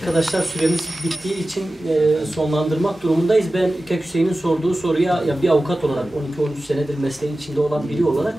arkadaşlar süremiz bittiği için e, sonlandırmak durumundayız. Ben İkek Hüseyin'in sorduğu soruya ya bir avukat olarak 12-13 senedir mesleğin içinde olan biri olarak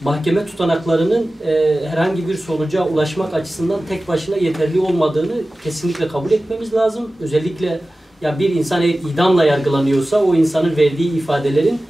mahkeme tutanaklarının e, herhangi bir sonuca ulaşmak açısından tek başına yeterli olmadığını kesinlikle kabul etmemiz lazım. Özellikle ya bir insan idamla yargılanıyorsa o insanın verdiği ifadelerin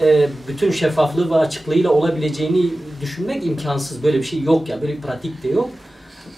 e, bütün şeffaflığı ve açıklığıyla olabileceğini düşünmek imkansız. Böyle bir şey yok ya, böyle bir pratik de yok.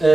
E,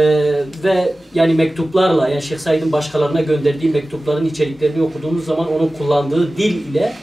ve yani mektuplarla, yani Şeyh Said'in başkalarına gönderdiği mektupların içeriklerini okuduğunuz zaman onun kullandığı dil ile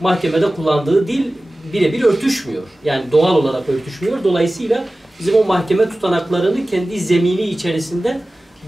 mahkemede kullandığı dil birebir örtüşmüyor. Yani doğal olarak örtüşmüyor. Dolayısıyla bizim o mahkeme tutanaklarını kendi zemini içerisinde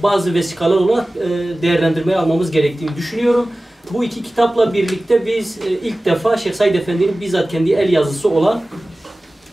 bazı vesikalar olarak e, değerlendirmeye almamız gerektiğini düşünüyorum. Bu iki kitapla birlikte biz e, ilk defa Şeyh Said Efendi'nin bizzat kendi el yazısı olan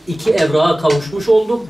iki evrağa kavuşmuş olduk.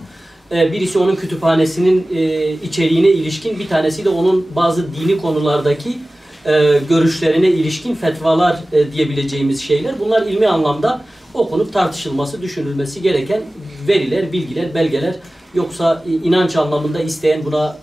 E, birisi onun kütüphanesinin e, içeriğine ilişkin, bir tanesi de onun bazı dini konulardaki e, görüşlerine ilişkin fetvalar diyebileceğimiz şeyler. Bunlar ilmi anlamda okunup tartışılması, düşünülmesi gereken veriler, bilgiler, belgeler. Yoksa inanç anlamında isteyen buna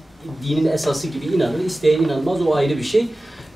dinin esası gibi inanır, isteyen inanmaz o ayrı bir şey.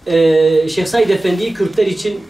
Ee, Şeyh Said Efendi'yi Kürtler için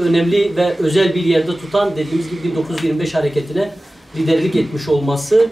önemli ve özel bir yerde tutan dediğimiz gibi 1925 hareketine liderlik etmiş olması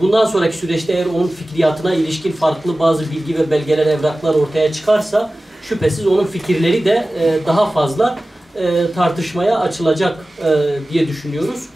bundan sonraki süreçte eğer onun fikriyatına ilişkin farklı bazı bilgi ve belgeler, evraklar ortaya çıkarsa şüphesiz onun fikirleri de e, daha fazla e, tartışmaya açılacak e, diye düşünüyoruz.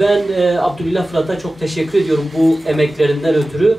Ben Abdülillah Fırat'a çok teşekkür ediyorum bu emeklerinden ötürü.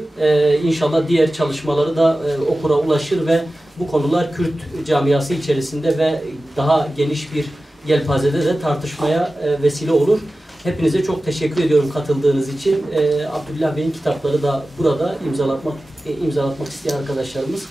İnşallah diğer çalışmaları da okura ulaşır ve bu konular Kürt camiası içerisinde ve daha geniş bir yelpazede de tartışmaya vesile olur. Hepinize çok teşekkür ediyorum katıldığınız için. E, Abdülillah Bey'in kitapları da burada imzalatmak e, imzalatmak isteyen arkadaşlarımız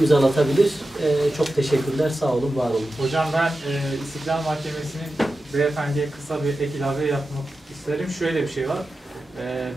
imzalatabilir. E, çok teşekkürler. Sağ olun, var olun. Hocam ben e, İstiklal Mahkemesi'nin beyefendiye kısa bir ek ilave yapmak isterim. Şöyle bir şey var.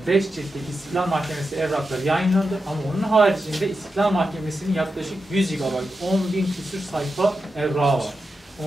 5 ciltlik İstiklal Mahkemesi evrakları yayınlandı ama onun haricinde İstiklal Mahkemesi'nin yaklaşık 100 GB, 10 bin küsür sayfa evrağı var.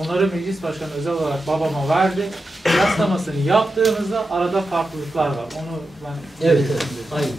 Onları meclis başkanı özel olarak babama verdi. Kıyaslamasını yaptığımızda arada farklılıklar var. Onu ben... Evet, evet. Aynen.